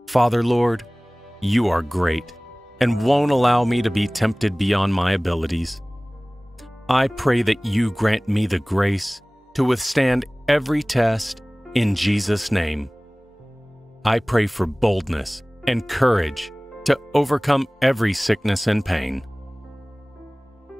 Father, Lord, you are great and won't allow me to be tempted beyond my abilities. I pray that you grant me the grace to withstand every test in Jesus' name. I pray for boldness and courage to overcome every sickness and pain.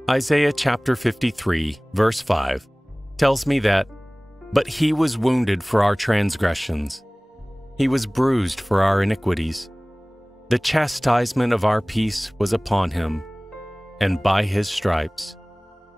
Isaiah chapter 53, verse 5, tells me that, But he was wounded for our transgressions, he was bruised for our iniquities. The chastisement of our peace was upon him, and by his stripes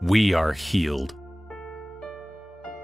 we are healed.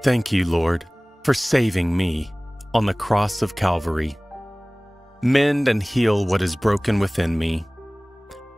Thank you, Lord, for saving me on the cross of Calvary. Mend and heal what is broken within me.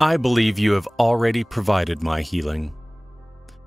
I believe you have already provided my healing.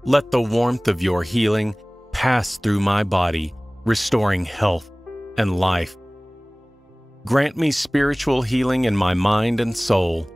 Let the warmth of your healing pass through my body, restoring health and life. Grant me spiritual healing in my mind and soul.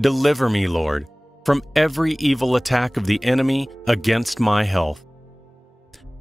Deliver me, Lord, from every evil attack of the enemy against my health.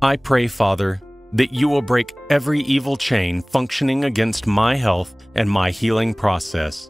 I pray, Father, that you will break every evil chain functioning against my health and my healing process.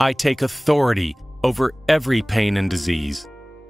I take authority over every pain and disease,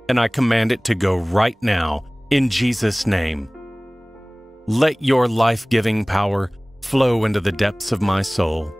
and I command it to go right now in Jesus' name. Let your life giving power flow into the depths of my soul.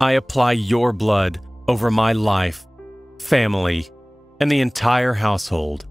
I apply your blood over my life, family, and the entire household.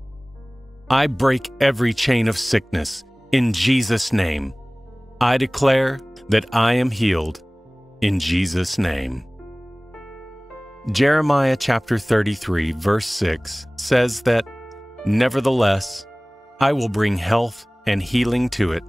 I break every chain of sickness in Jesus' name. I declare that I am healed in Jesus' name. Jeremiah chapter 33, verse 6 says that, Nevertheless, I will bring health and healing to it.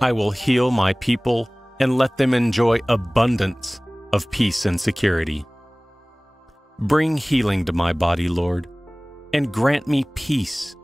I will heal my people and let them enjoy abundance of peace and security. Bring healing to my body, Lord, and grant me peace.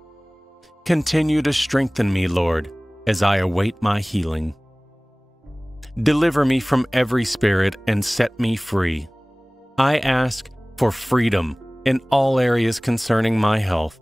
Continue to strengthen me, Lord, as I await my healing. Deliver me from every spirit and set me free. I ask for freedom in all areas concerning my health.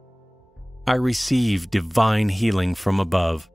I receive divine healing from above.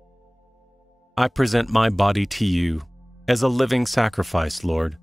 I present my body to you as a living sacrifice, Lord.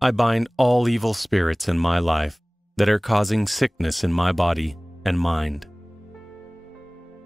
I bind all evil spirits in my life that are causing sickness in my body and mind.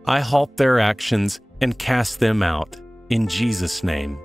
I halt their actions and cast them out in Jesus' name.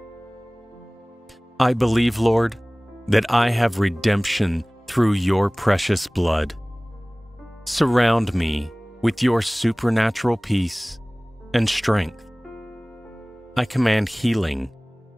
I believe, Lord, that I have redemption through your precious blood. Surround me with your supernatural peace and strength. I command healing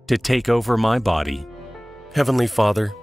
to take over my body. Heavenly Father,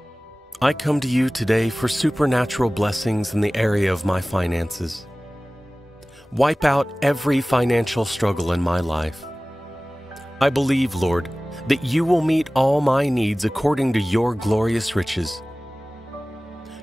I come to you today for supernatural blessings in the area of my finances. Wipe out every financial struggle in my life. I believe, Lord, that you will meet all my needs according to your glorious riches.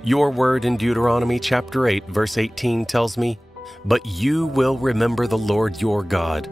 Your word in Deuteronomy chapter 8, verse 18 tells me, but you will remember the Lord your God,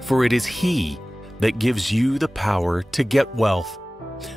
for it is He that gives you the power to get wealth,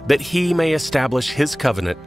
that He may establish His covenant,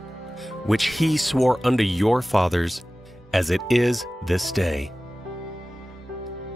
which He swore unto your fathers, as it is this day.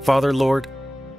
Father, Lord,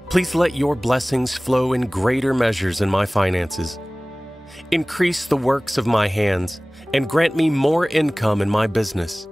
please let your blessings flow in greater measures in my finances. Increase the works of my hands and grant me more income in my business.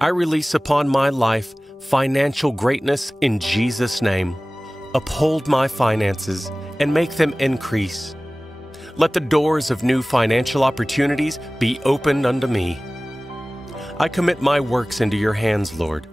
I release upon my life financial greatness in Jesus' name. Uphold my finances and make them increase. Let the doors of new financial opportunities be opened unto me. I commit my works into your hands, Lord.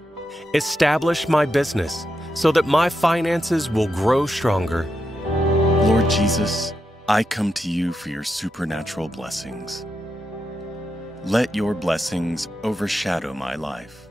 Establish my business so that my finances will grow stronger. Lord Jesus, I come to you for your supernatural blessings. Let your blessings overshadow my life.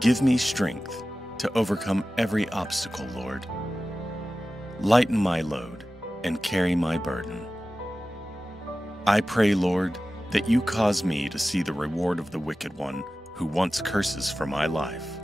Give me strength to overcome every obstacle, Lord. Lighten my load and carry my burden. I pray, Lord, that you cause me to see the reward of the wicked one who wants curses for my life.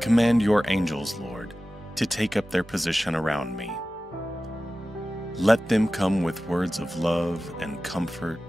Command your angels, Lord, to take up their position around me. Let them come with words of love and comfort,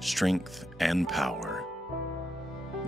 strength and power.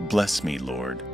Bless me, Lord,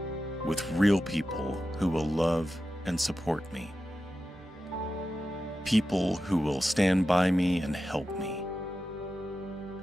with real people who will love and support me. People who will stand by me and help me.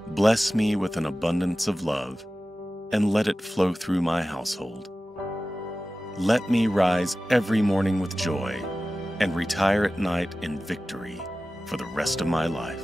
Bless me with an abundance of love and let it flow through my household. Let me rise every morning with joy and retire at night in victory for the rest of my life.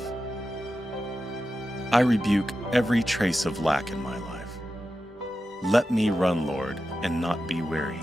I rebuke every trace of lack in my life. Let me run, Lord, and not be weary.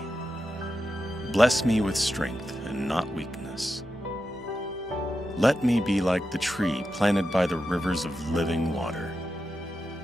Bless me with strength and not weakness. Let me be like the tree planted by the rivers of living water.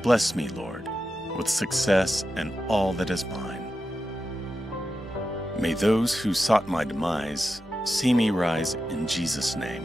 Bless me, Lord, with success and all that is mine. May those who sought my demise see me rise in Jesus' name.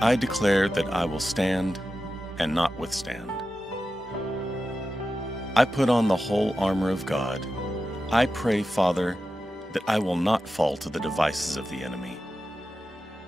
I declare that I will stand and not withstand. I put on the whole armor of God. I pray, Father, that I will not fall to the devices of the enemy.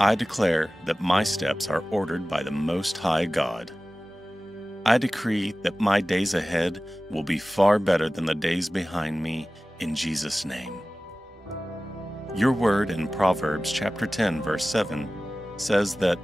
I declare that my steps are ordered by the Most High God. I decree that my days ahead will be far better than the days behind me in Jesus' name. Your word in Proverbs chapter 10 verse 7 says that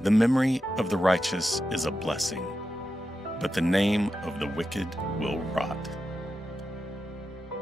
the memory of the righteous is a blessing, but the name of the wicked will rot.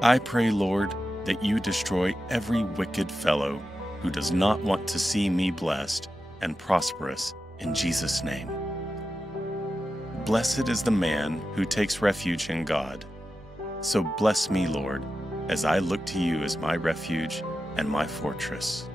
I pray, Lord, that you destroy every wicked fellow who does not want to see me blessed and prosperous in Jesus' name. Blessed is the man who takes refuge in God. So bless me, Lord, as I look to you as my refuge and my fortress.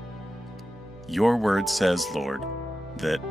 Your word says, Lord, that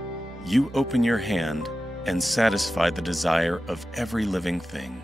you open your hand and satisfy the desire of every living thing.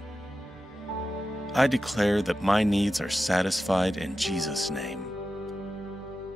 I declare that my needs are satisfied in Jesus' name.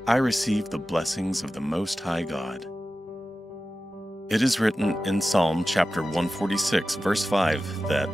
I receive the blessings of the Most High God. It is written in Psalm chapter 146, verse 5, that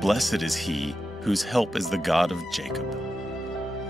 Blessed is he whose help is the God of Jacob,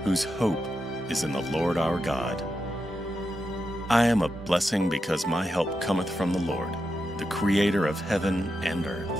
whose hope is in the Lord our God. I am a blessing because my help cometh from the Lord, the Creator of heaven and earth.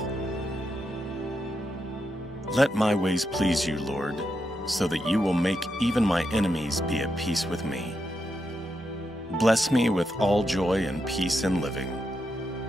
Let my ways please you, Lord, so that you will make even my enemies be at peace with me. Bless me with all joy and peace in living,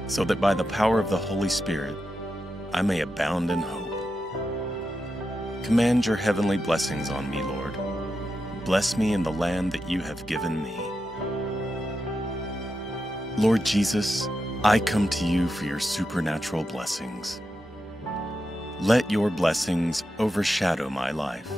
so that by the power of the Holy Spirit I may abound in hope. Command your heavenly blessings on me, Lord. Bless me in the land that you have given me. Lord Jesus, I come to you for your supernatural blessings. Let your blessings overshadow my life.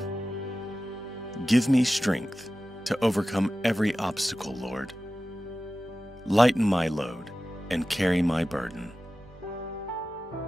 Give me strength to overcome every obstacle, Lord. Lighten my load and carry my burden.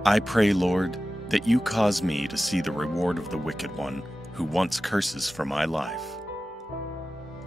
I pray, Lord, that you cause me to see the reward of the wicked one who wants curses for my life.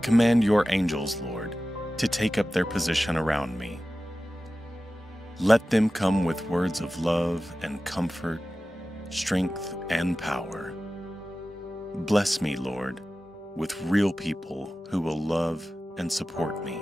Command your angels, Lord, to take up their position around me. Let them come with words of love and comfort, strength and power. Bless me, Lord, with real people who will love and support me.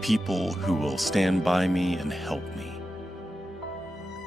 People who will stand by me and help me.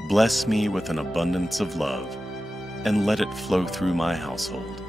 Bless me with an abundance of love and let it flow through my household.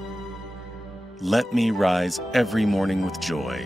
Let me rise every morning with joy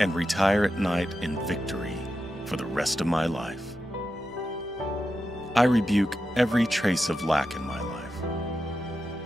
and retire at night in victory for the rest of my life. I rebuke every trace of lack in my life.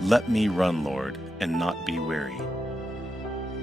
Let me run, Lord, and not be weary.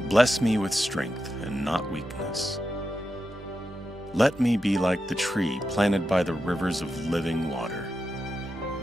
Bless me with strength and not weakness. Let me be like the tree planted by the rivers of living water.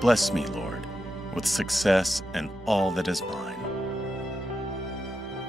Bless me, Lord, with success and all that is mine.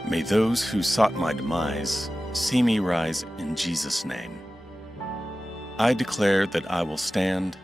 May those who sought my demise see me rise in Jesus' name. I declare that I will stand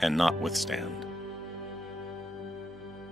and not withstand.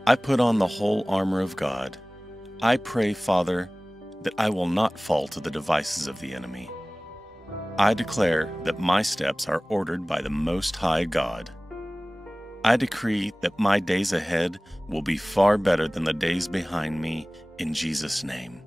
I put on the whole armor of God. I pray, Father, that I will not fall to the devices of the enemy. I declare that my steps are ordered by the Most High God. I decree that my days ahead will be far better than the days behind me in Jesus' name.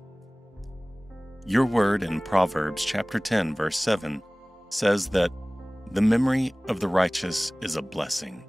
Your word in Proverbs chapter 10 verse 7 says that the memory of the righteous is a blessing,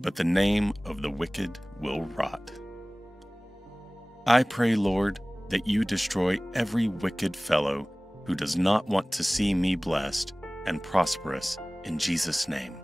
but the name of the wicked will rot. I pray, Lord, that you destroy every wicked fellow who does not want to see me blessed and prosperous in Jesus' name.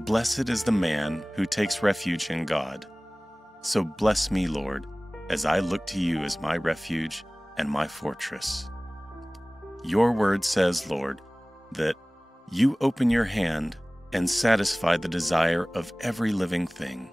Blessed is the man who takes refuge in God. So bless me, Lord, as I look to you as my refuge and my fortress. Your word says, Lord, that you open your hand and satisfy the desire of every living thing.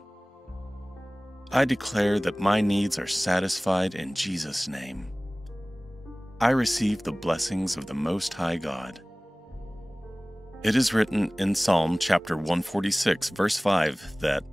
I declare that my needs are satisfied in Jesus' name. I receive the blessings of the Most High God. It is written in Psalm chapter 146, verse 5, that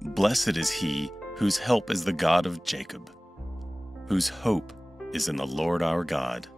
Blessed is he whose help is the God of Jacob, whose hope is in the Lord our God.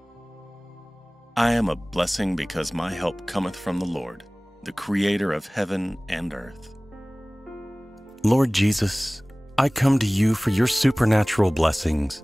I am a blessing because my help cometh from the Lord, the Creator of heaven and earth. Lord Jesus, I come to you for your supernatural blessings.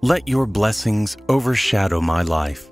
Let your blessings overshadow my life.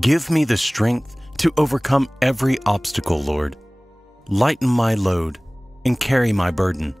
Give me the strength to overcome every obstacle, Lord. Lighten my load and carry my burden.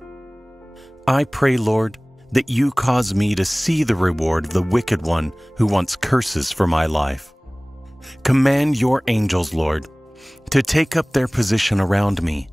I pray, Lord, that you cause me to see the reward of the wicked one who wants curses for my life. Command your angels, Lord, to take up their position around me.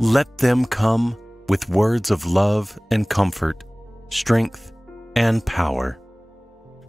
Let them come with words of love and comfort, strength and power.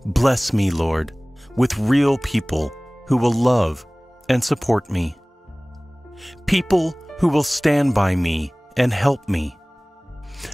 Bless me, Lord, with real people who will love and support me. People who will stand by me and help me.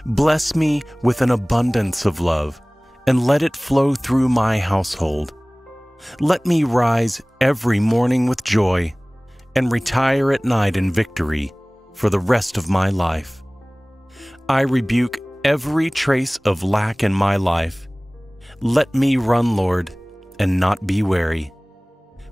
Bless me with an abundance of love and let it flow through my household. Let me rise every morning with joy and retire at night in victory for the rest of my life. I rebuke every trace of lack in my life. Let me run, Lord, and not be weary.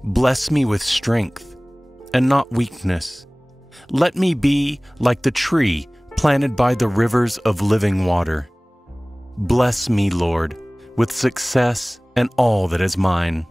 Bless me with strength and not weakness. Let me be like the tree planted by the rivers of living water. Bless me, Lord, with success and all that is mine.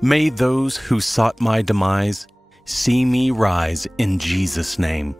May those who sought my demise see me rise in Jesus' name.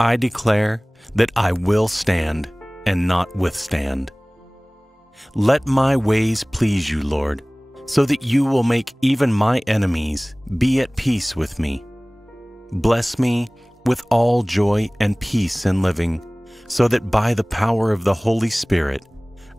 I declare that I will stand and not withstand. Let my ways please you, Lord, so that you will make even my enemies be at peace with me. Bless me with all joy and peace in living, so that by the power of the Holy Spirit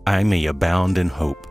I may abound in hope.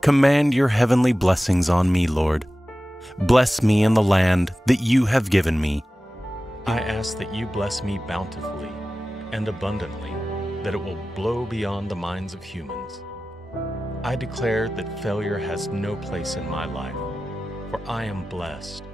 Command your heavenly blessings on me, Lord. Bless me in the land that you have given me. I ask that you bless me bountifully and abundantly, that it will blow beyond the minds of humans. I declare that failure has no place in my life, for I am blessed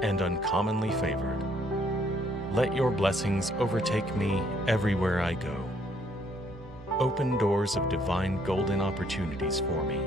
and uncommonly favored. Let your blessings overtake me everywhere I go. Open doors of divine golden opportunities for me.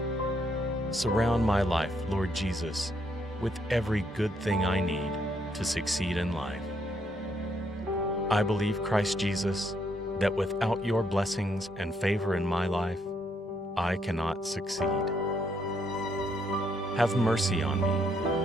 Surround my life, Lord Jesus, with every good thing I need to succeed in life. I believe, Christ Jesus, that without your blessings and favor in my life, I cannot succeed. Have mercy on me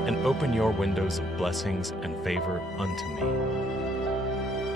and open your windows of blessings and favor unto me.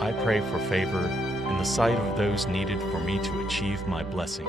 I pray for favor in the sight of those needed for me to achieve my blessings.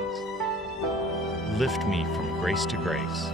Lift me from grace to grace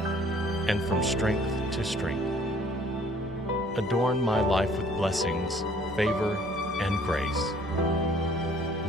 and from strength to strength. Adorn my life with blessings, favor, and grace.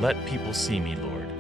Let people see me, Lord,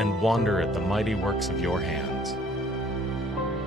and wonder at the mighty works of your hands.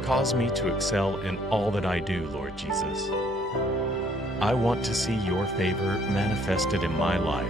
Cause me to excel in all that I do, Lord Jesus. I want to see your favor manifested in my life.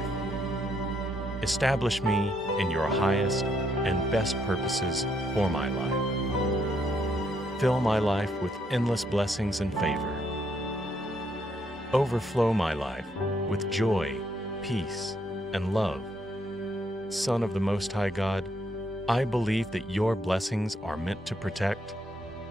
Establish me in your highest and best purposes for my life. Fill my life with endless blessings and favor. Overflow my life with joy, peace, and love. Son of the Most High God, I believe that your blessings are meant to protect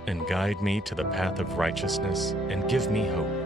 and guide me to the path of righteousness and give me hope.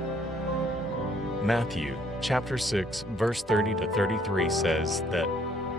Matthew chapter 6 verse 30 to 33 says that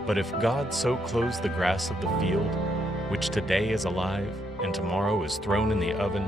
but if God so clothes the grass of the field which today is alive and tomorrow is thrown in the oven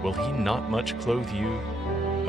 will he not much clothe you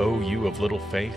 o you of little faith?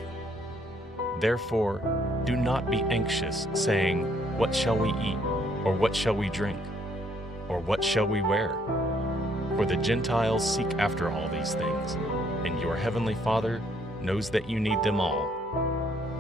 Therefore do not be anxious saying what shall we eat or what shall we drink or what shall we wear for the Gentiles seek after all these things, and your heavenly Father knows that you need them all.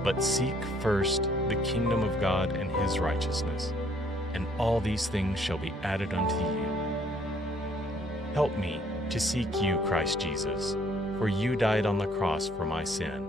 But seek first the kingdom of God and his righteousness, and all these things shall be added unto you. Help me to seek you, Christ Jesus, for you died on the cross for my sin.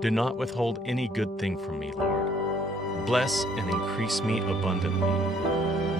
Do not withhold any good thing from me, Lord. Bless and increase me abundantly.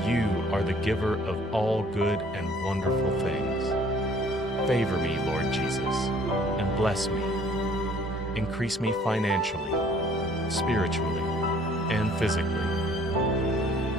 You are the giver of all good and wonderful things. Favor me, Lord Jesus, and bless me. Increase me financially, spiritually, and physically.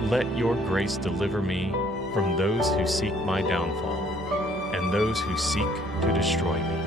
Let your grace deliver me from those who seek my downfall, and those who seek to destroy me.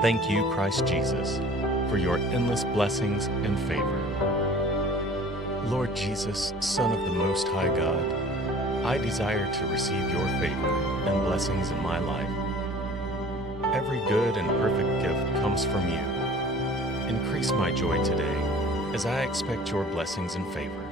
Thank you, Christ Jesus, for your endless blessings and favor. Lord Jesus, Son of the Most High God, I desire to receive your favor and blessings in my life. Every good and perfect gift comes from you. Increase my joy today as I expect your blessings and favor.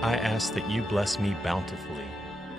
I ask that you bless me bountifully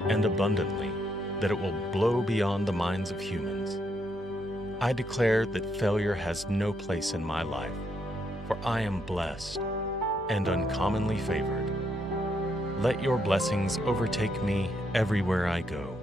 and abundantly, that it will blow beyond the minds of humans. I declare that failure has no place in my life, for I am blessed and uncommonly favored. Let your blessings overtake me everywhere I go.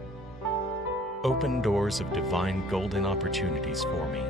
Open doors of divine golden opportunities for me.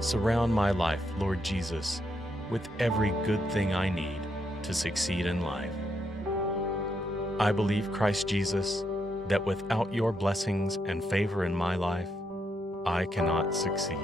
Surround my life, Lord Jesus, with every good thing I need to succeed in life. I believe, Christ Jesus, that without your blessings and favor in my life, I cannot succeed.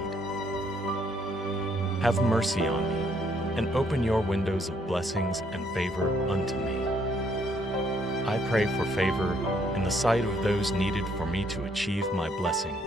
Have mercy on me and open your windows of blessings and favor unto me. I pray for favor in the sight of those needed for me to achieve my blessings.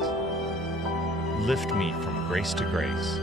Lift me from grace to grace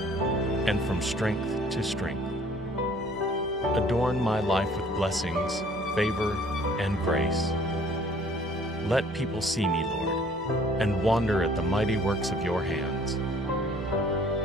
and from strength to strength. Adorn my life with blessings, favor, and grace. Let people see me, Lord, and wonder at the mighty works of your hands.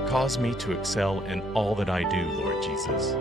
Cause me to excel in all that I do, Lord Jesus.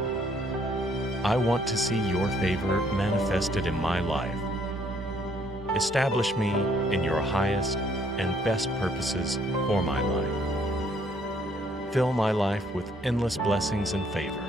I want to see your favor manifested in my life. Establish me in your highest and best purposes for my life. Fill my life with endless blessings and favor.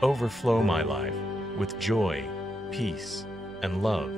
Overflow my life with joy, peace, and love.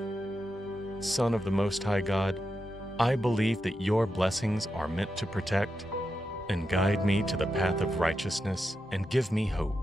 Son of the Most High God, I believe that your blessings are meant to protect and guide me to the path of righteousness and give me hope.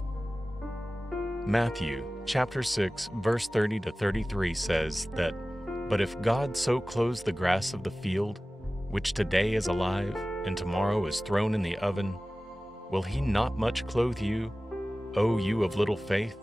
Matthew chapter 6 verse 30 to 33 says that but if God so clothes the grass of the field which today is alive and tomorrow is thrown in the oven will he not much clothe you o you of little faith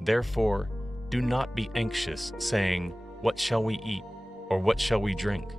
therefore do not be anxious saying what shall we eat or what shall we drink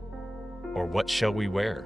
or what shall we wear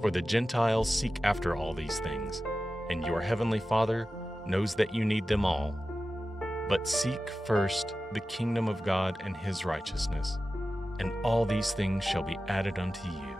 for the Gentiles seek after all these things and your heavenly Father knows that you need them all. But seek first the kingdom of God and his righteousness, and all these things shall be added unto you.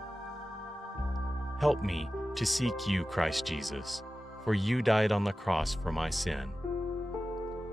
Help me to seek you, Christ Jesus, for you died on the cross for my sin.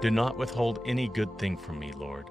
Do not withhold any good thing from me, Lord.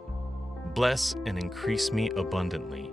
Bless and increase me abundantly.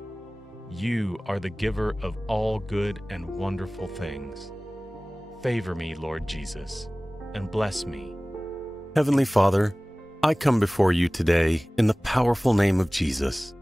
You are the giver of all good and wonderful things. Favor me, Lord Jesus and bless me. Heavenly Father, I come before you today in the powerful name of Jesus.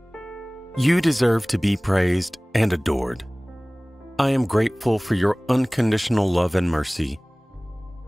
You deserve to be praised and adored. I am grateful for your unconditional love and mercy.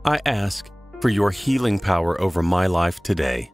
I ask for your healing power over my life today.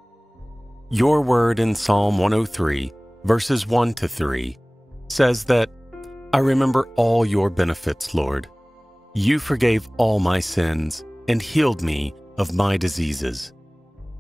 Your word in Psalm 103, verses 1 to 3, says that I remember all your benefits, Lord. You forgave all my sins and healed me of my diseases.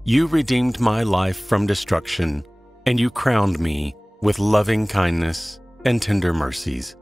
You redeemed my life from destruction, and you crowned me with loving kindness and tender mercies.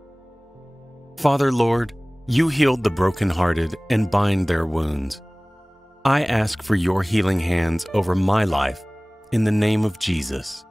Father, Lord, you healed the brokenhearted and bind their wounds. I ask for your healing hands over my life in the name of Jesus.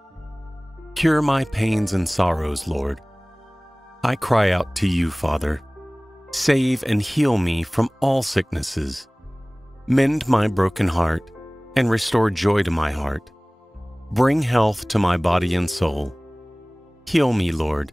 Cure my pains and sorrows, Lord. I cry out to you, Father. Save and heal me from all sicknesses Mend my broken heart and restore joy to my heart. Bring health to my body and soul. Heal me, Lord,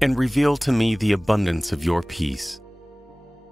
and reveal to me the abundance of your peace.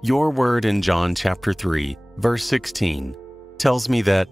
Your word in John chapter 3, verse 16, tells me that,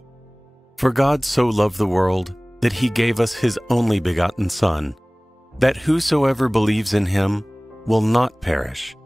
For God so loved the world that he gave us his only begotten Son, that whosoever believes in him will not perish,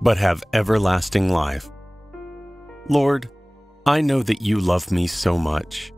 but have everlasting life. Lord, I know that you love me so much.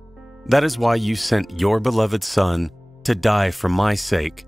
That is why you sent your beloved Son to die for my sake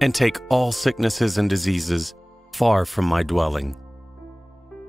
and take all sicknesses and diseases far from my dwelling.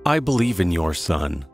I believe in your Son.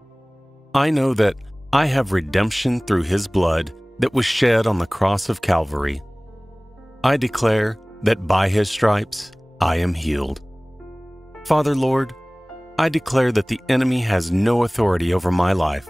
I know that I have redemption through his blood that was shed on the cross of Calvary. I declare that by his stripes I am healed. Father Lord, I declare that the enemy has no authority over my life.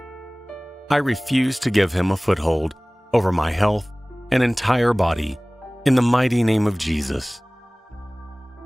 I refuse to give him a foothold over my health and entire body in the mighty name of Jesus.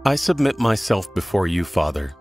I submit myself before you, Father.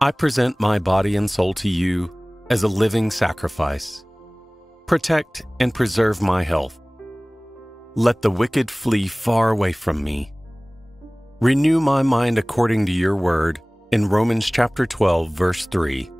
I present my body and soul to you as a living sacrifice. Protect and preserve my health. Let the wicked flee far away from me. Renew my mind according to your word in Romans chapter 12, verse 3,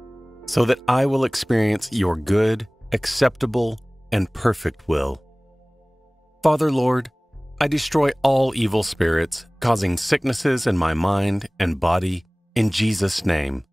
so that I will experience your good, acceptable, and perfect will. Father Lord, I destroy all evil spirits causing sicknesses in my mind and body in Jesus' name.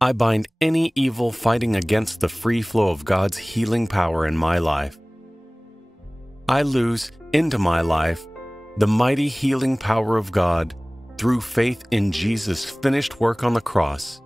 I bind any evil fighting against the free flow of God's healing power in my life. I lose into my life the mighty healing power of God through faith in Jesus' finished work on the cross,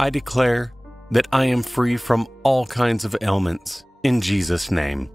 I declare that I am free from all kinds of ailments in Jesus' name.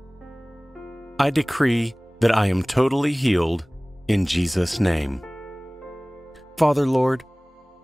I decree that I am totally healed in Jesus' name. Father Lord,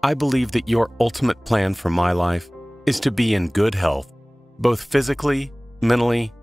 I believe that your ultimate plan for my life is to be in good health, both physically, mentally,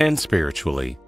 and spiritually.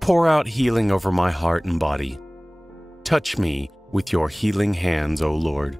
Pour out healing over my heart and body. Touch me with your healing hands, O Lord,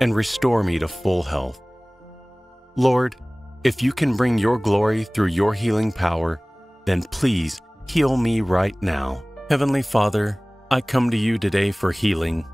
and restore me to full health. Lord, if you can bring your glory through your healing power, then please heal me right now. Heavenly Father, I come to you today for healing.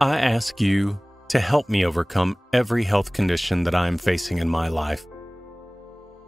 I ask you to help me overcome every health condition that I am facing in my life.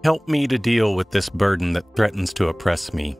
Help me to deal with this burden that threatens to oppress me.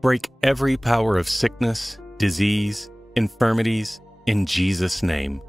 Break every power of sickness disease, infirmities, in Jesus' name.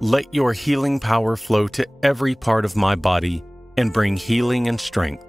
Let your healing power flow to every part of my body and bring healing and strength.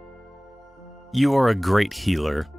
You are a great healer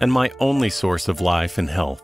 and my only source of life and health.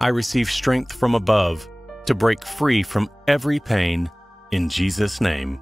I receive strength from above to break free from every pain in Jesus' name.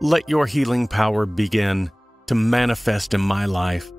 Let your healing power begin to manifest in my life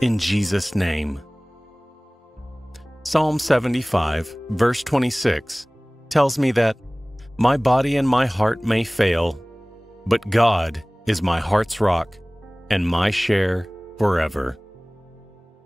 in Jesus' name. Psalm 75, verse 26, tells me that my body and my heart may fail, but God is my heart's rock and my share forever.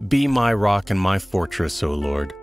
Be my rock and my fortress, O Lord.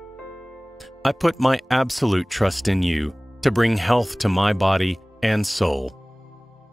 I put my absolute trust in you to bring health to my body and soul.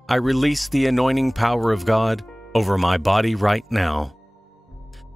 I release the anointing power of God over my body right now.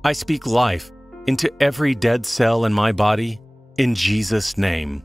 I speak life into every dead cell in my body in Jesus' name.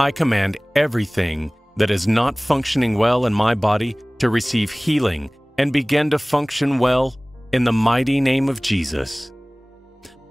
I command everything that is not functioning well in my body to receive healing and begin to function well in the mighty name of Jesus.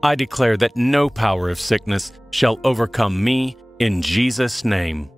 I declare that no power of sickness shall overcome me in Jesus' name.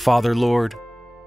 Father, Lord,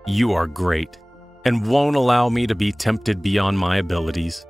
you are great and won't allow me to be tempted beyond my abilities.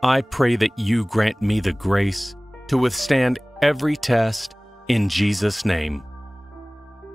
I pray that you grant me the grace to withstand every test in Jesus' name.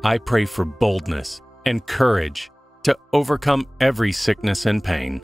I pray for boldness and courage to overcome every sickness and pain.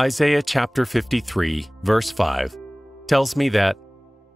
Isaiah chapter 53, verse 5, tells me that,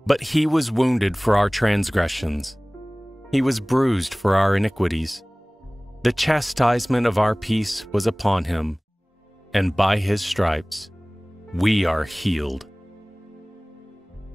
But he was wounded for our transgressions, he was bruised for our iniquities. The chastisement of our peace was upon him, and by his stripes we are healed.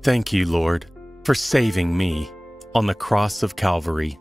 Thank you, Lord, for saving me on the cross of Calvary.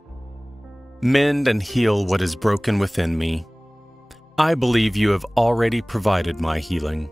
Mend and heal what is broken within me. I believe you have already provided my healing.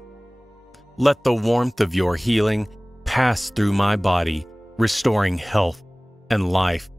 Let the warmth of your healing pass through my body, restoring health and life.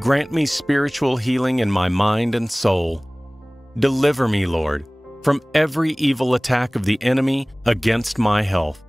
Grant me spiritual healing in my mind and soul. Deliver me, Lord, from every evil attack of the enemy against my health.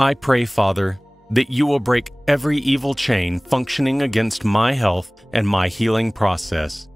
I pray, Father, that you will break every evil chain functioning against my health and my healing process.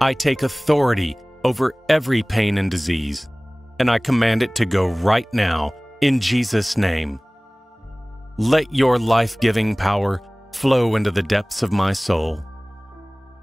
I take authority over every pain and disease, and I command it to go right now in Jesus' name. Let your life giving power flow into the depths of my soul.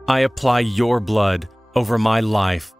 I apply your blood over my life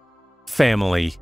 family,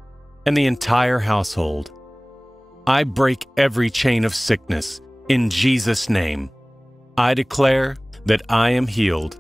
and the entire household. I break every chain of sickness In Jesus' name, I declare that I am healed.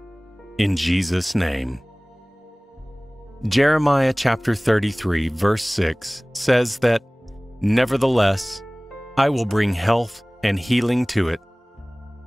In Jesus' name. Jeremiah chapter 33, verse 6 says that, Nevertheless, I will bring health and healing to it.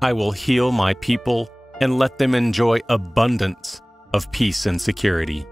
I will heal my people and let them enjoy abundance of peace and security.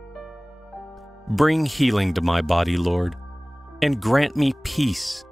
Bring healing to my body, Lord, and grant me peace.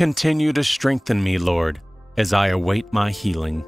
Continue to strengthen me, Lord, as I await my healing.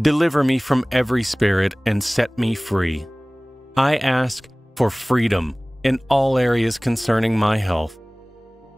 Deliver me from every spirit and set me free. I ask for freedom in all areas concerning my health.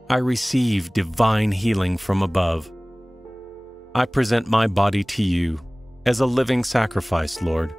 I receive divine healing from above. I present my body to you as a living sacrifice, Lord.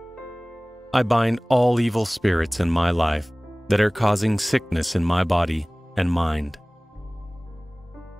I bind all evil spirits in my life that are causing sickness in my body and mind.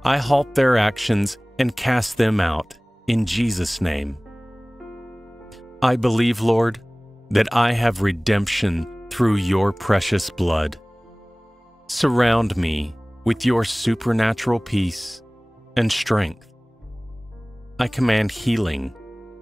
I halt their actions and cast them out in Jesus' name. I believe, Lord, that I have redemption through your precious blood. Surround me with your supernatural peace and strength. I command healing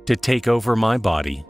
to take over my body.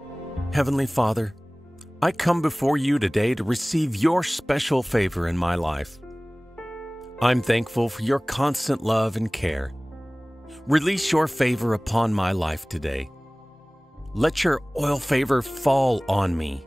Heavenly Father, I come before you today to receive your special favor in my life. I'm thankful for your constant love and care. Release your favor upon my life today. Let your oil favor fall on me.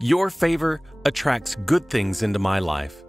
Your favor attracts good things into my life.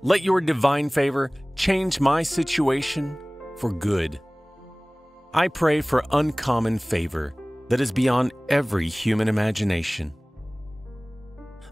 Let your divine favor change my situation for good. I pray for uncommon favor that is beyond every human imagination.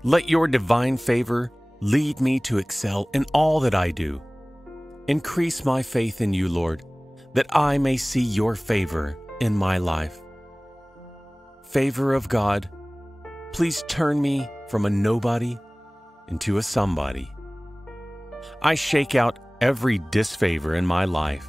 Let your divine favor lead me to excel in all that I do. Increase my faith in you, Lord, that I may see your favor in my life. Favor of God, please turn me from a nobody into a somebody. I shake out every disfavor in my life.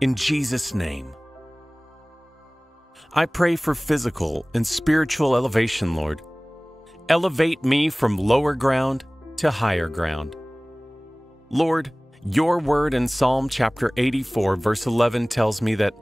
In Jesus' name. I pray for physical and spiritual elevation, Lord Elevate me from lower ground to higher ground. Lord, your word in Psalm chapter 84, verse 11 tells me that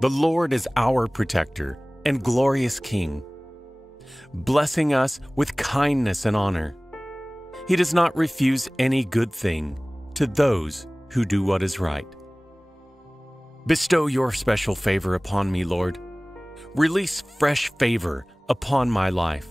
the Lord is our protector and glorious King, blessing us with kindness and honor. He does not refuse any good thing to those who do what is right. Bestow your special favor upon me, Lord. Release fresh favor upon my life.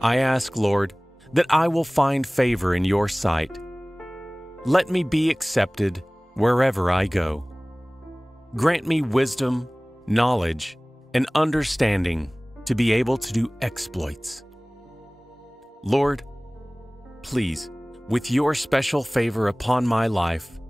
I ask, Lord, that I will find favor in your sight. Let me be accepted wherever I go. Grant me wisdom, knowledge, and understanding to be able to do exploits. Lord, please, with your special favor upon my life,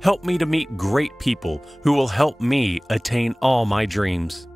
help me to meet great people who will help me attain all my dreams.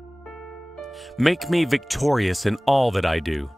Make me victorious in all that I do.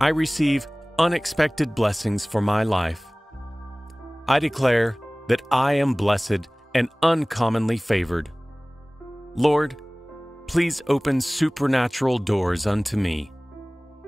I receive unexpected blessings for my life. I declare that I am blessed and uncommonly favored. Lord, please open supernatural doors unto me.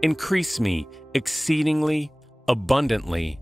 Increase me exceedingly, abundantly,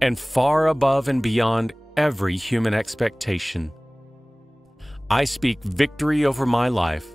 and far above and beyond every human expectation. I speak victory over my life,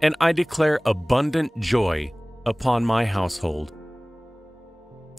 and I declare abundant joy upon my household.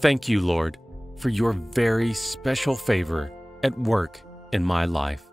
Thank you, Lord, for your very special favor at work in my life.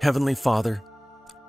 Heavenly Father,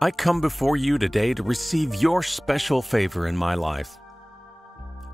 I come before you today to receive your special favor in my life.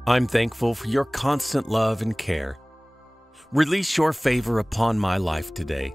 I'm thankful for your constant love and care. Release your favor upon my life today.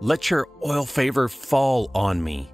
Let your oil favor fall on me.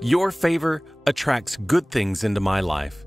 Your favor attracts good things into my life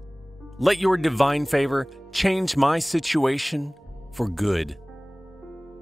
let your divine favor change my situation for good.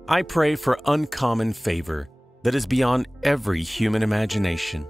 I pray for uncommon favor that is beyond every human imagination.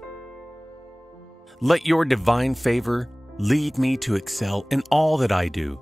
Let your divine favor lead me to excel in all that I do.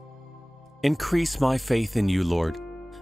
Increase my faith in you, Lord,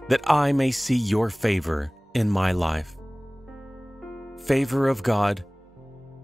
that I may see your favor in my life. Favor of God,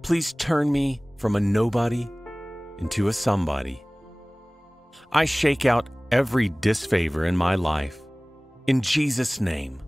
please turn me from a nobody into a somebody. I shake out every disfavor in my life. In Jesus' name.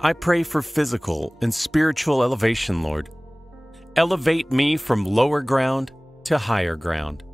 I pray for physical and spiritual elevation, Lord. Elevate me from lower ground to higher ground.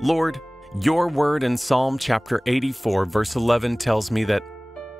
Lord, your word in Psalm chapter 84, verse 11 tells me that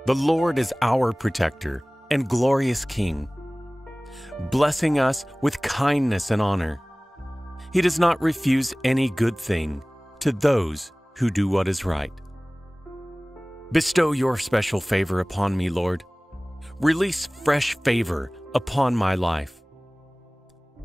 the Lord is our protector and glorious King, blessing us with kindness and honor. He does not refuse any good thing to those who do what is right. Bestow your special favor upon me, Lord. Release fresh favor upon my life.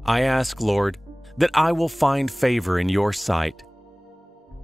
I ask, Lord, that I will find favor in your sight.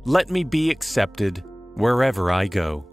Let me be accepted wherever I go.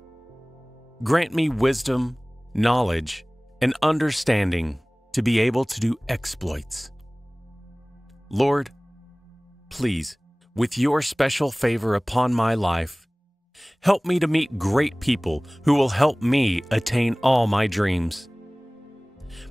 Grant me wisdom, knowledge, and understanding to be able to do exploits. Lord, please, with your special favor upon my life, Help me to meet great people who will help me attain all my dreams.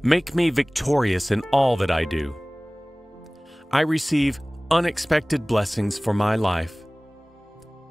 Make me victorious in all that I do. I receive unexpected blessings for my life.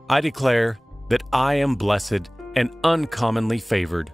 I declare that I am blessed and uncommonly favored.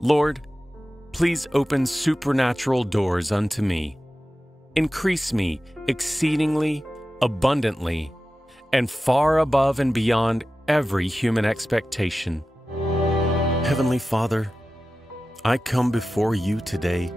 Lord, please open supernatural doors unto me. Increase me exceedingly, abundantly, and far above and beyond every human expectation. Heavenly Father, I come before you today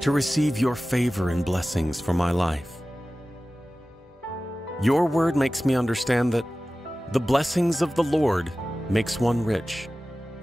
to receive your favor and blessings for my life. Your word makes me understand that the blessings of the Lord makes one rich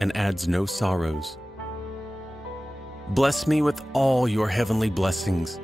and adds no sorrows. Bless me with all your heavenly blessings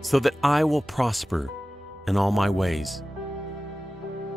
so that I will prosper in all my ways.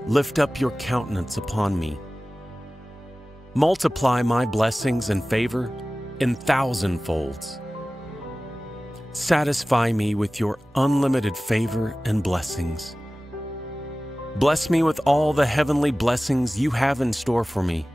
Lift up your countenance upon me Multiply my blessings and favor in thousandfolds. Satisfy me with your unlimited favor and blessings. Bless me with all the heavenly blessings you have in store for me.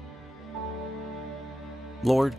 Lord,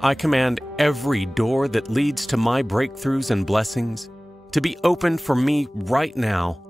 I command every door that leads to my breakthroughs and blessings to be opened for me right now,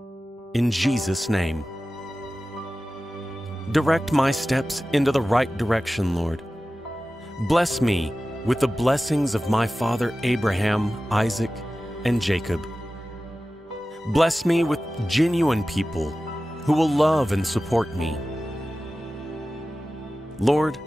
in Jesus' name. Direct my steps into the right direction, Lord. Bless me with the blessings of my father Abraham, Isaac, and Jacob. Bless me with genuine people who will love and support me. Lord,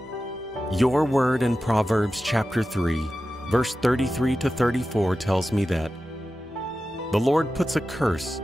your word in Proverbs chapter 3, verse 33 to 34 tells me that the Lord puts a curse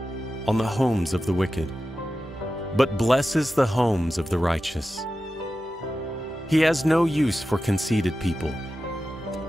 on the homes of the wicked but blesses the homes of the righteous. He has no use for conceited people,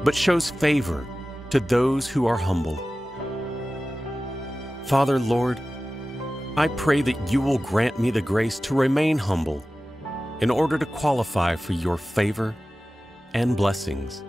but shows favor to those who are humble. Father, Lord, I pray that you will grant me the grace to remain humble in order to qualify for your favor and blessings.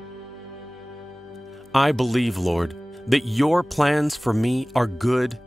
I believe, Lord, that your plans for me are good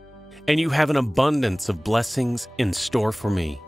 and you have an abundance of blessings in store for me.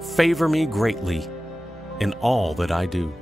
Favor me greatly in all that I do.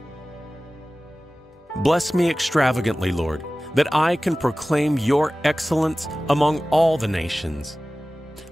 Bless me extravagantly, Lord, that I can proclaim your excellence among all the nations.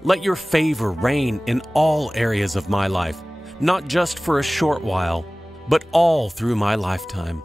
Let your favor reign in all areas of my life, not just for a short while, but all through my lifetime.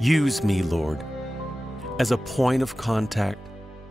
Use me, Lord, as a point of contact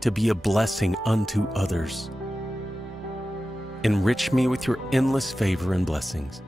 to be a blessing unto others. Enrich me with your endless favor and blessings.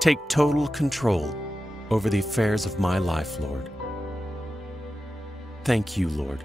Take total control over the affairs of my life, Lord. Thank you, Lord,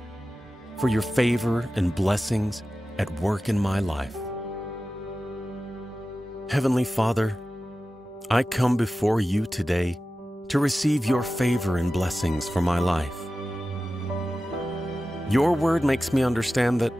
for your favor and blessings at work in my life. Heavenly Father, I come before you today to receive your favor and blessings for my life. Your word makes me understand that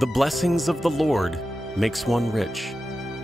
the blessings of the Lord makes one rich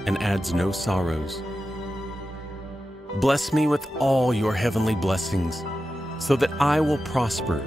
and adds no sorrows. Bless me with all your heavenly blessings so that I will prosper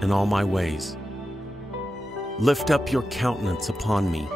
in all my ways. Lift up your countenance upon me.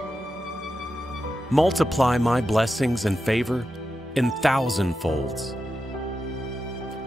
Multiply my blessings and favor in thousandfolds.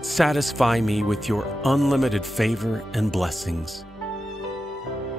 Satisfy me with your unlimited favor and blessings.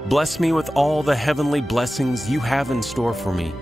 Bless me with all the heavenly blessings you have in store for me.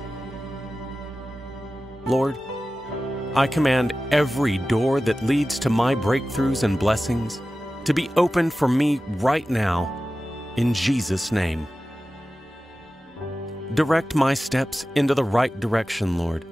Lord, I command every door that leads to my breakthroughs and blessings to be opened for me right now, in Jesus' name. Direct my steps into the right direction, Lord.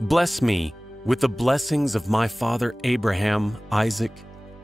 Bless me with the blessings of my father Abraham, Isaac,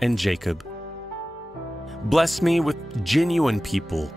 and Jacob. Bless me with genuine people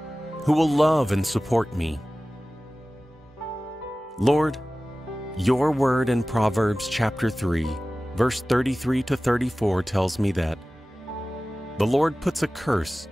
who will love and support me. Lord, your word in Proverbs chapter 3, verse 33 to 34 tells me that the Lord puts a curse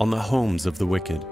on the homes of the wicked,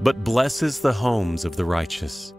but blesses the homes of the righteous.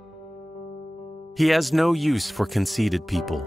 He has no use for conceited people,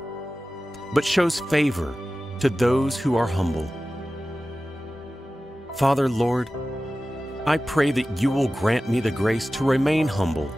but shows favor to those who are humble. Father, Lord, I pray that you will grant me the grace to remain humble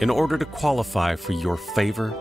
in order to qualify for your favor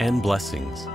and blessings.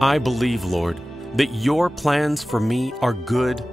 I believe, Lord, that your plans for me are good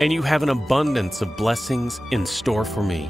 and you have an abundance of blessings in store for me.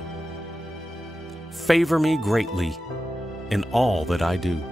Favor me greatly in all that I do.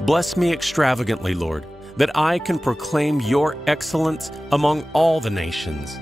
Bless me extravagantly, Lord, that I can proclaim your excellence among all the nations.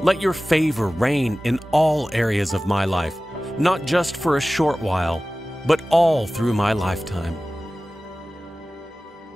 Let your favor reign in all areas of my life, not just for a short while, but all through my lifetime.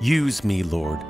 Use me, Lord,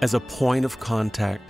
as a point of contact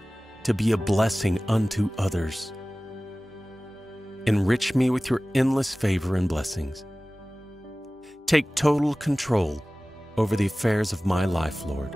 to be a blessing unto others. Enrich me with your endless favor and blessings. Take total control over the affairs of my life, Lord.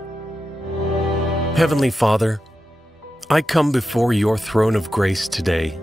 Heavenly Father, I come before your throne of grace today.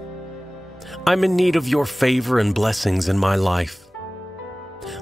I'm in need of your favor and blessings in my life.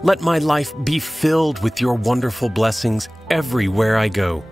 Let my life be filled with your wonderful blessings everywhere I go.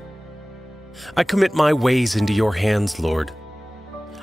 I commit my ways into your hands, Lord.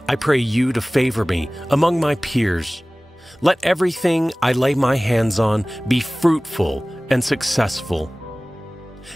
I pray you to favor me among my peers. Let everything I lay my hands on be fruitful and successful.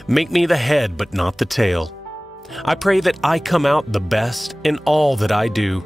Make me the head, but not the tail. I pray that I come out the best in all that I do.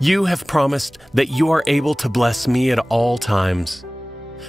You have promised that you are able to bless me at all times.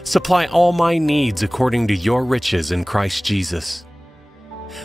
Supply all my needs according to your riches in Christ Jesus.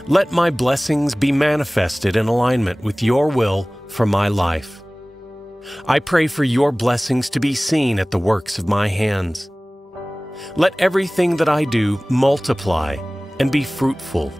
Let my blessings be manifested in alignment with your will for my life. I pray for your blessings to be seen at the works of my hands. Let everything that I do multiply and be fruitful.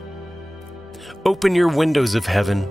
Open your windows of heaven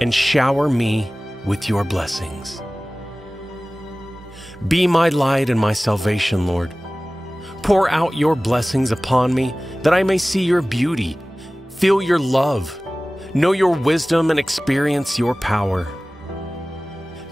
and shower me with your blessings. Be my light and my salvation, Lord. Pour out your blessings upon me that I may see your beauty Feel your love, know your wisdom, and experience your power.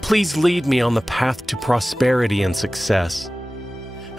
Please lead me on the path to prosperity and success.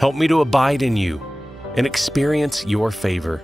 Help me to abide in you and experience your favor.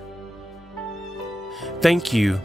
Thank you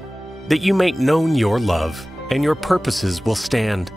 that you make known your love and your purposes will stand.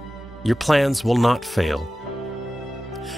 Your plans will not fail.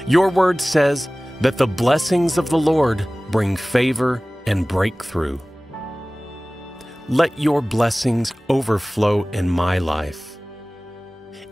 Your word says that the blessings of the Lord bring favor and breakthrough. Let your blessings overflow in my life.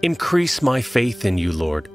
Increase my faith in you, Lord,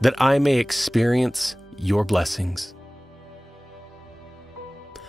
that I may experience your blessings.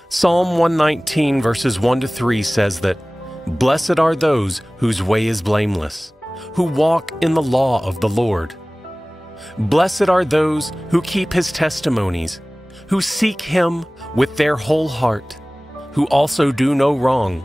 Psalm 119, verses 1 to 3 says that, Blessed are those whose way is blameless, who walk in the law of the Lord. Blessed are those who keep his testimonies, who seek him with their whole heart, who also do no wrong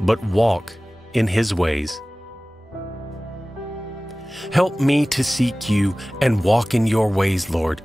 but walk in His ways. Help me to seek you and walk in your ways, Lord,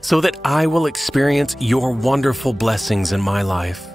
so that I will experience your wonderful blessings in my life.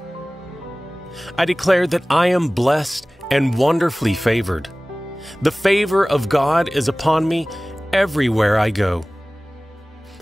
I declare that I am blessed and wonderfully favored. The favor of God is upon me everywhere I go.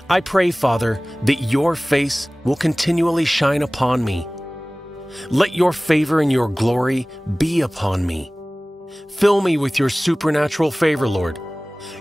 I pray, Father, that your face will continually shine upon me let your favor and your glory be upon me. Fill me with your supernatural favor, Lord.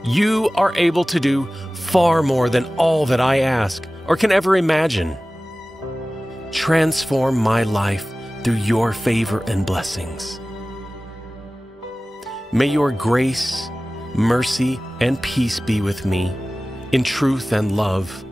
You are able to do far more than all that I ask or can ever imagine. Transform my life through your favor and blessings. May your grace, mercy, and peace be with me in truth and love.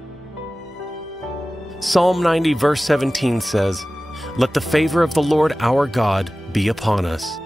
Psalm 90, verse 17 says, Let the favor of the Lord our God be upon us,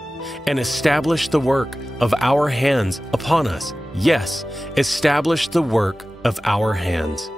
and establish the work of our hands upon us. Yes, establish the work of our hands.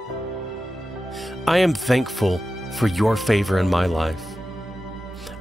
I am thankful for your favor in my life.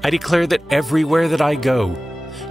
I declare that everywhere that I go,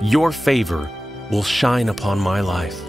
your favor will shine upon my life.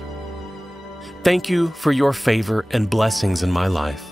Thank you for your favor and blessings in my life.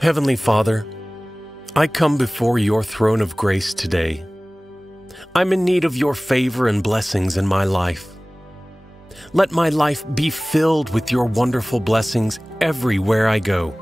Heavenly Father, I come before your throne of grace today. I'm in need of your favor and blessings in my life. Let my life be filled with your wonderful blessings everywhere I go.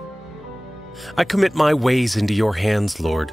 I commit my ways into your hands, Lord.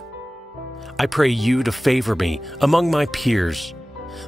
I pray you to favor me among my peers.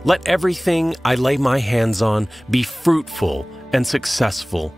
Let everything I lay my hands on be fruitful and successful.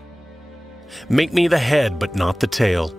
Make me the head, but not the tail.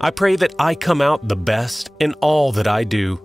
I pray that I come out the best in all that I do.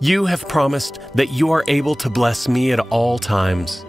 You have promised that you are able to bless me at all times.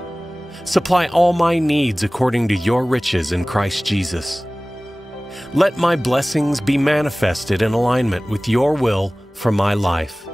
Supply all my needs according to your riches in Christ Jesus. Let my blessings be manifested in alignment with your will for my life.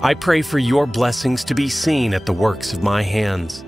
I pray for your blessings to be seen at the works of my hands.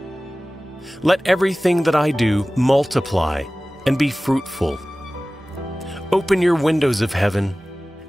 Let everything that I do multiply and be fruitful. Open your windows of heaven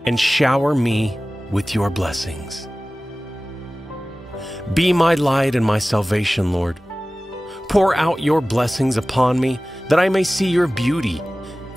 and shower me with your blessings. Be my light and my salvation, Lord. Pour out your blessings upon me that I may see your beauty,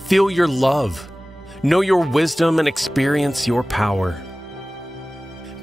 feel your love, know your wisdom, and experience your power.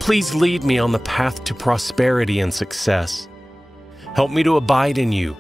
Please lead me on the path to prosperity and success. Help me to abide in you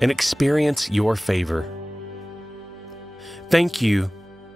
and experience your favor. Thank you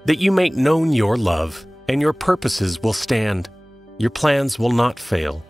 that you make known your love, and your purposes will stand. Your plans will not fail.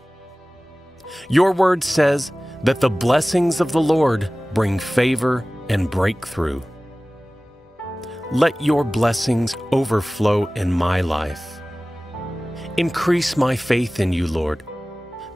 Your word says that the blessings of the Lord bring favor and breakthrough. Let your blessings overflow in my life. Increase my faith in you, Lord,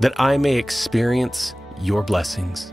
that I may experience your blessings.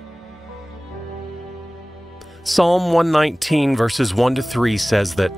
Psalm 119, verses 1 to 3 says that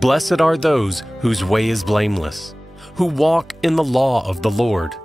Blessed are those whose way is blameless, who walk in the law of the Lord.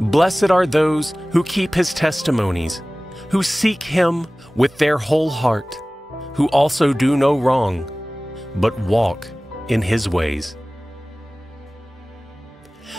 Blessed are those who keep his testimonies, who seek him with their whole heart, who also do no wrong, but walk in his ways.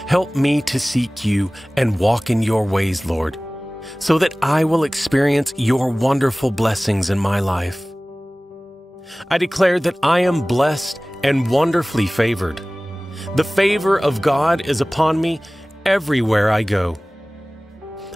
Help me to seek you and walk in your ways, Lord, so that I will experience your wonderful blessings in my life. I declare that I am blessed and wonderfully favored. The favor of God is upon me everywhere I go.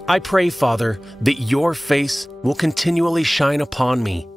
I pray, Father, that your face will continually shine upon me.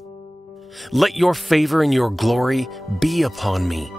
Let your favor and your glory be upon me.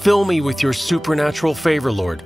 Fill me with your supernatural favor, Lord.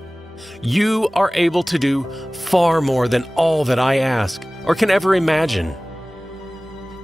You are able to do far more than all that I ask or can ever imagine.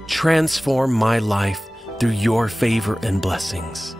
Transform my life through your favor and blessings.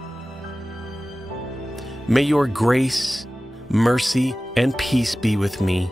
May your grace, mercy, and peace be with me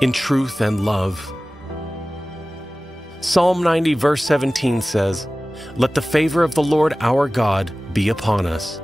in truth and love. Psalm 90, verse 17 says, Let the favor of the Lord our God be upon us,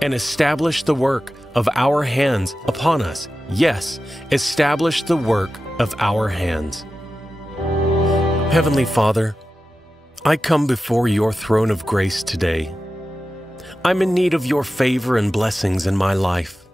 and establish the work of our hands upon us. Yes, establish the work of our hands. Heavenly Father, I come before your throne of grace today. I'm in need of your favor and blessings in my life.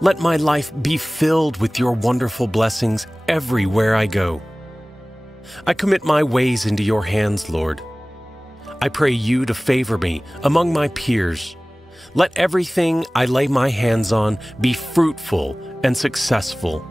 Let my life be filled with your wonderful blessings everywhere I go. I commit my ways into your hands, Lord. I pray you to favor me among my peers. Let everything I lay my hands on be fruitful and successful.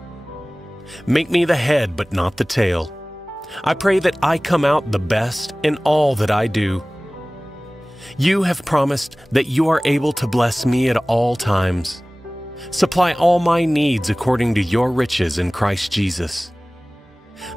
Make me the head, but not the tail I pray that I come out the best in all that I do. You have promised that you are able to bless me at all times. Supply all my needs according to your riches in Christ Jesus.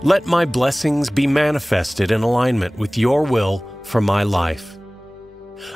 Let my blessings be manifested in alignment with your will for my life.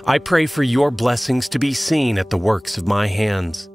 I pray for your blessings to be seen at the works of my hands.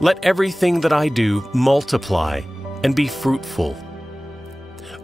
Let everything that I do multiply and be fruitful.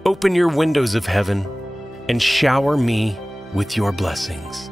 Open your windows of heaven and shower me with your blessings.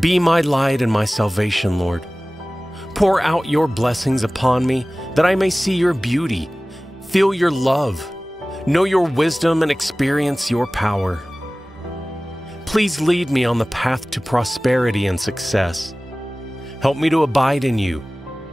Be my light and my salvation, Lord. Pour out your blessings upon me that I may see your beauty, feel your love, know your wisdom, and experience your power. Please lead me on the path to prosperity and success. Help me to abide in you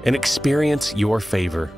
and experience your favor.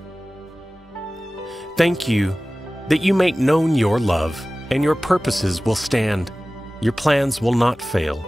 Thank you that you make known your love and your purposes will stand. Your plans will not fail.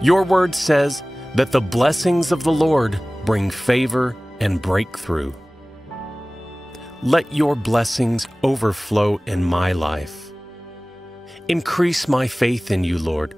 Your word says that the blessings of the Lord bring favor and breakthrough. Let your blessings overflow in my life. Increase my faith in you, Lord,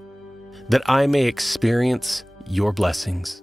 that I may experience your blessings.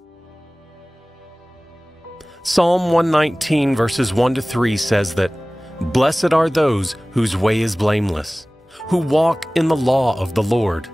Psalm 119, verses 1 to 3 says that, Blessed are those whose way is blameless, who walk in the law of the Lord.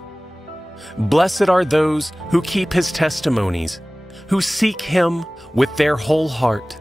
Blessed are those who keep his testimonies, who seek him with their whole heart,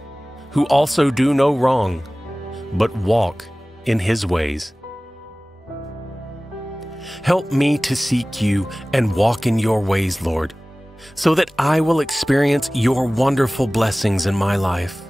who also do no wrong, but walk in his ways. Help me to seek you and walk in your ways, Lord so that I will experience your wonderful blessings in my life.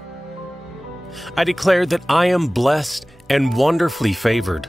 I declare that I am blessed and wonderfully favored.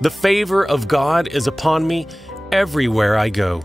The favor of God is upon me everywhere I go.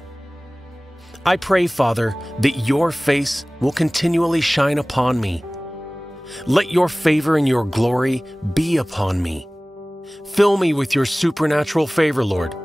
I pray, Father, that your face will continually shine upon me. Let your favor and your glory be upon me. Fill me with your supernatural favor, Lord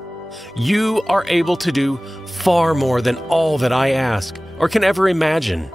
you are able to do far more than all that I ask or can ever imagine.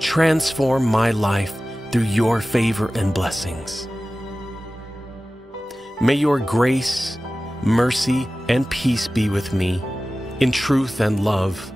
Transform my life through your favor and blessings. May your grace, mercy, and peace be with me in truth and love.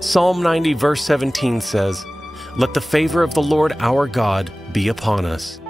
Psalm 90, verse 17 says, Let the favor of the Lord our God be upon us,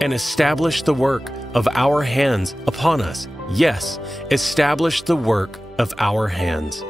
and establish the work of our hands upon us. Yes, establish the work of our hands.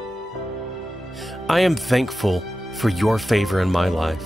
I am thankful for your favor in my life.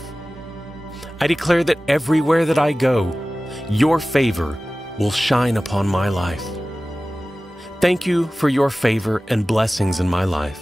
I declare that everywhere that I go, your favor will shine upon my life. Thank you for your favor and blessings in my life.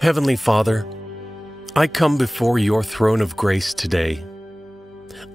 Heavenly Father, I come before your throne of grace today.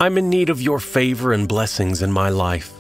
I'm in need of your favor and blessings in my life.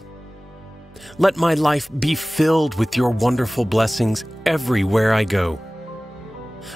Let my life be filled with your wonderful blessings everywhere I go.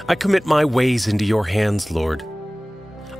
I commit my ways into your hands, Lord.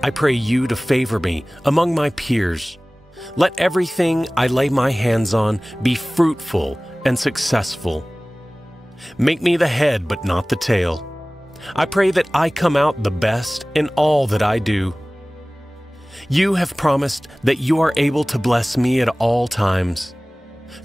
I pray you to favor me among my peers. Let everything I lay my hands on be fruitful and successful. Make me the head, but not the tail. I pray that I come out the best in all that I do. You have promised that you are able to bless me at all times.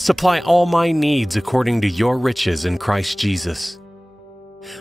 Supply all my needs according to your riches in Christ Jesus.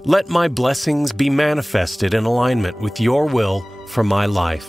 Let my blessings be manifested in alignment with your will for my life.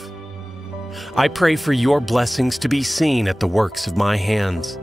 I pray for your blessings to be seen at the works of my hands.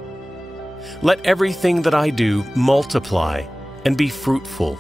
Let everything that I do multiply and be fruitful.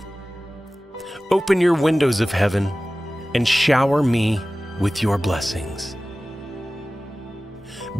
Open your windows of heaven and shower me with your blessings.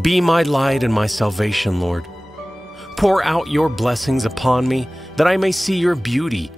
Be my light and my salvation, Lord. Pour out your blessings upon me that I may see your beauty,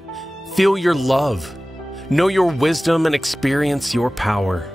feel your love, know your wisdom, and experience your power.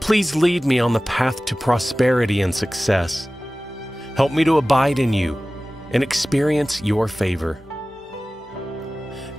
Please lead me on the path to prosperity and success. Help me to abide in you and experience your favor.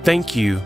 Thank you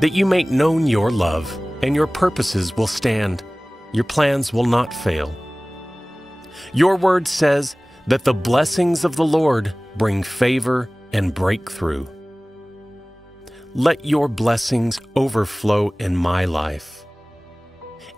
that you make known your love and your purposes will stand. Your plans will not fail. Your word says that the blessings of the Lord bring favor and breakthrough. Let your blessings overflow in my life.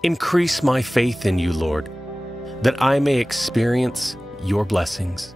Increase my faith in you, Lord, that I may experience your blessings.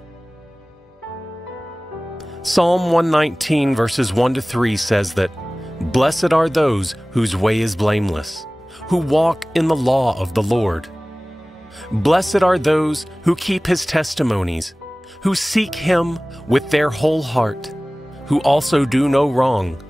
Psalm 119, verses 1 to 3 says that, Blessed are those whose way is blameless, who walk in the law of the Lord. Blessed are those who keep his testimonies, who seek him with their whole heart, who also do no wrong,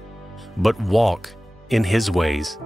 but walk in his ways.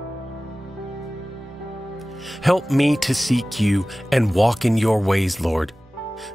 Help me to seek you and walk in your ways, Lord,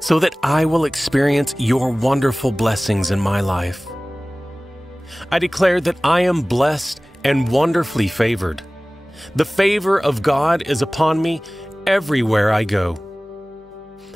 so that I will experience your wonderful blessings in my life. I declare that I am blessed and wonderfully favored. The favor of God is upon me everywhere I go.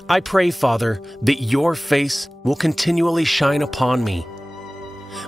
I pray, Father, that your face will continually shine upon me.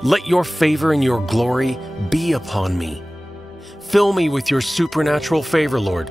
Let your favor and your glory be upon me. Fill me with your supernatural favor, Lord.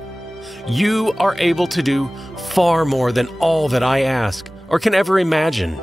You are able to do far more than all that I ask or can ever imagine.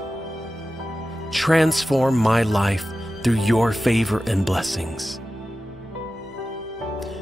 Transform my life through your favor and blessings.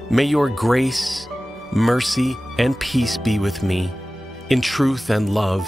May your grace, mercy, and peace be with me in truth and love.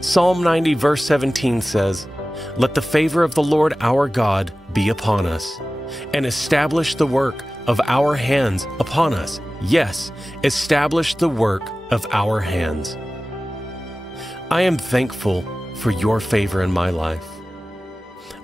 Psalm 90, verse 17 says, Let the favor of the Lord our God be upon us, and establish the work of our hands upon us. Yes, establish the work of our hands. I am thankful for your favor in my life.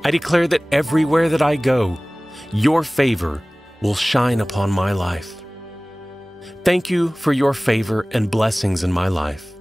I declare that everywhere that I go, your favor will shine upon my life. Thank you for your favor and blessings in my life.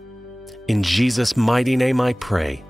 In Jesus' mighty name I pray.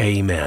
Amen.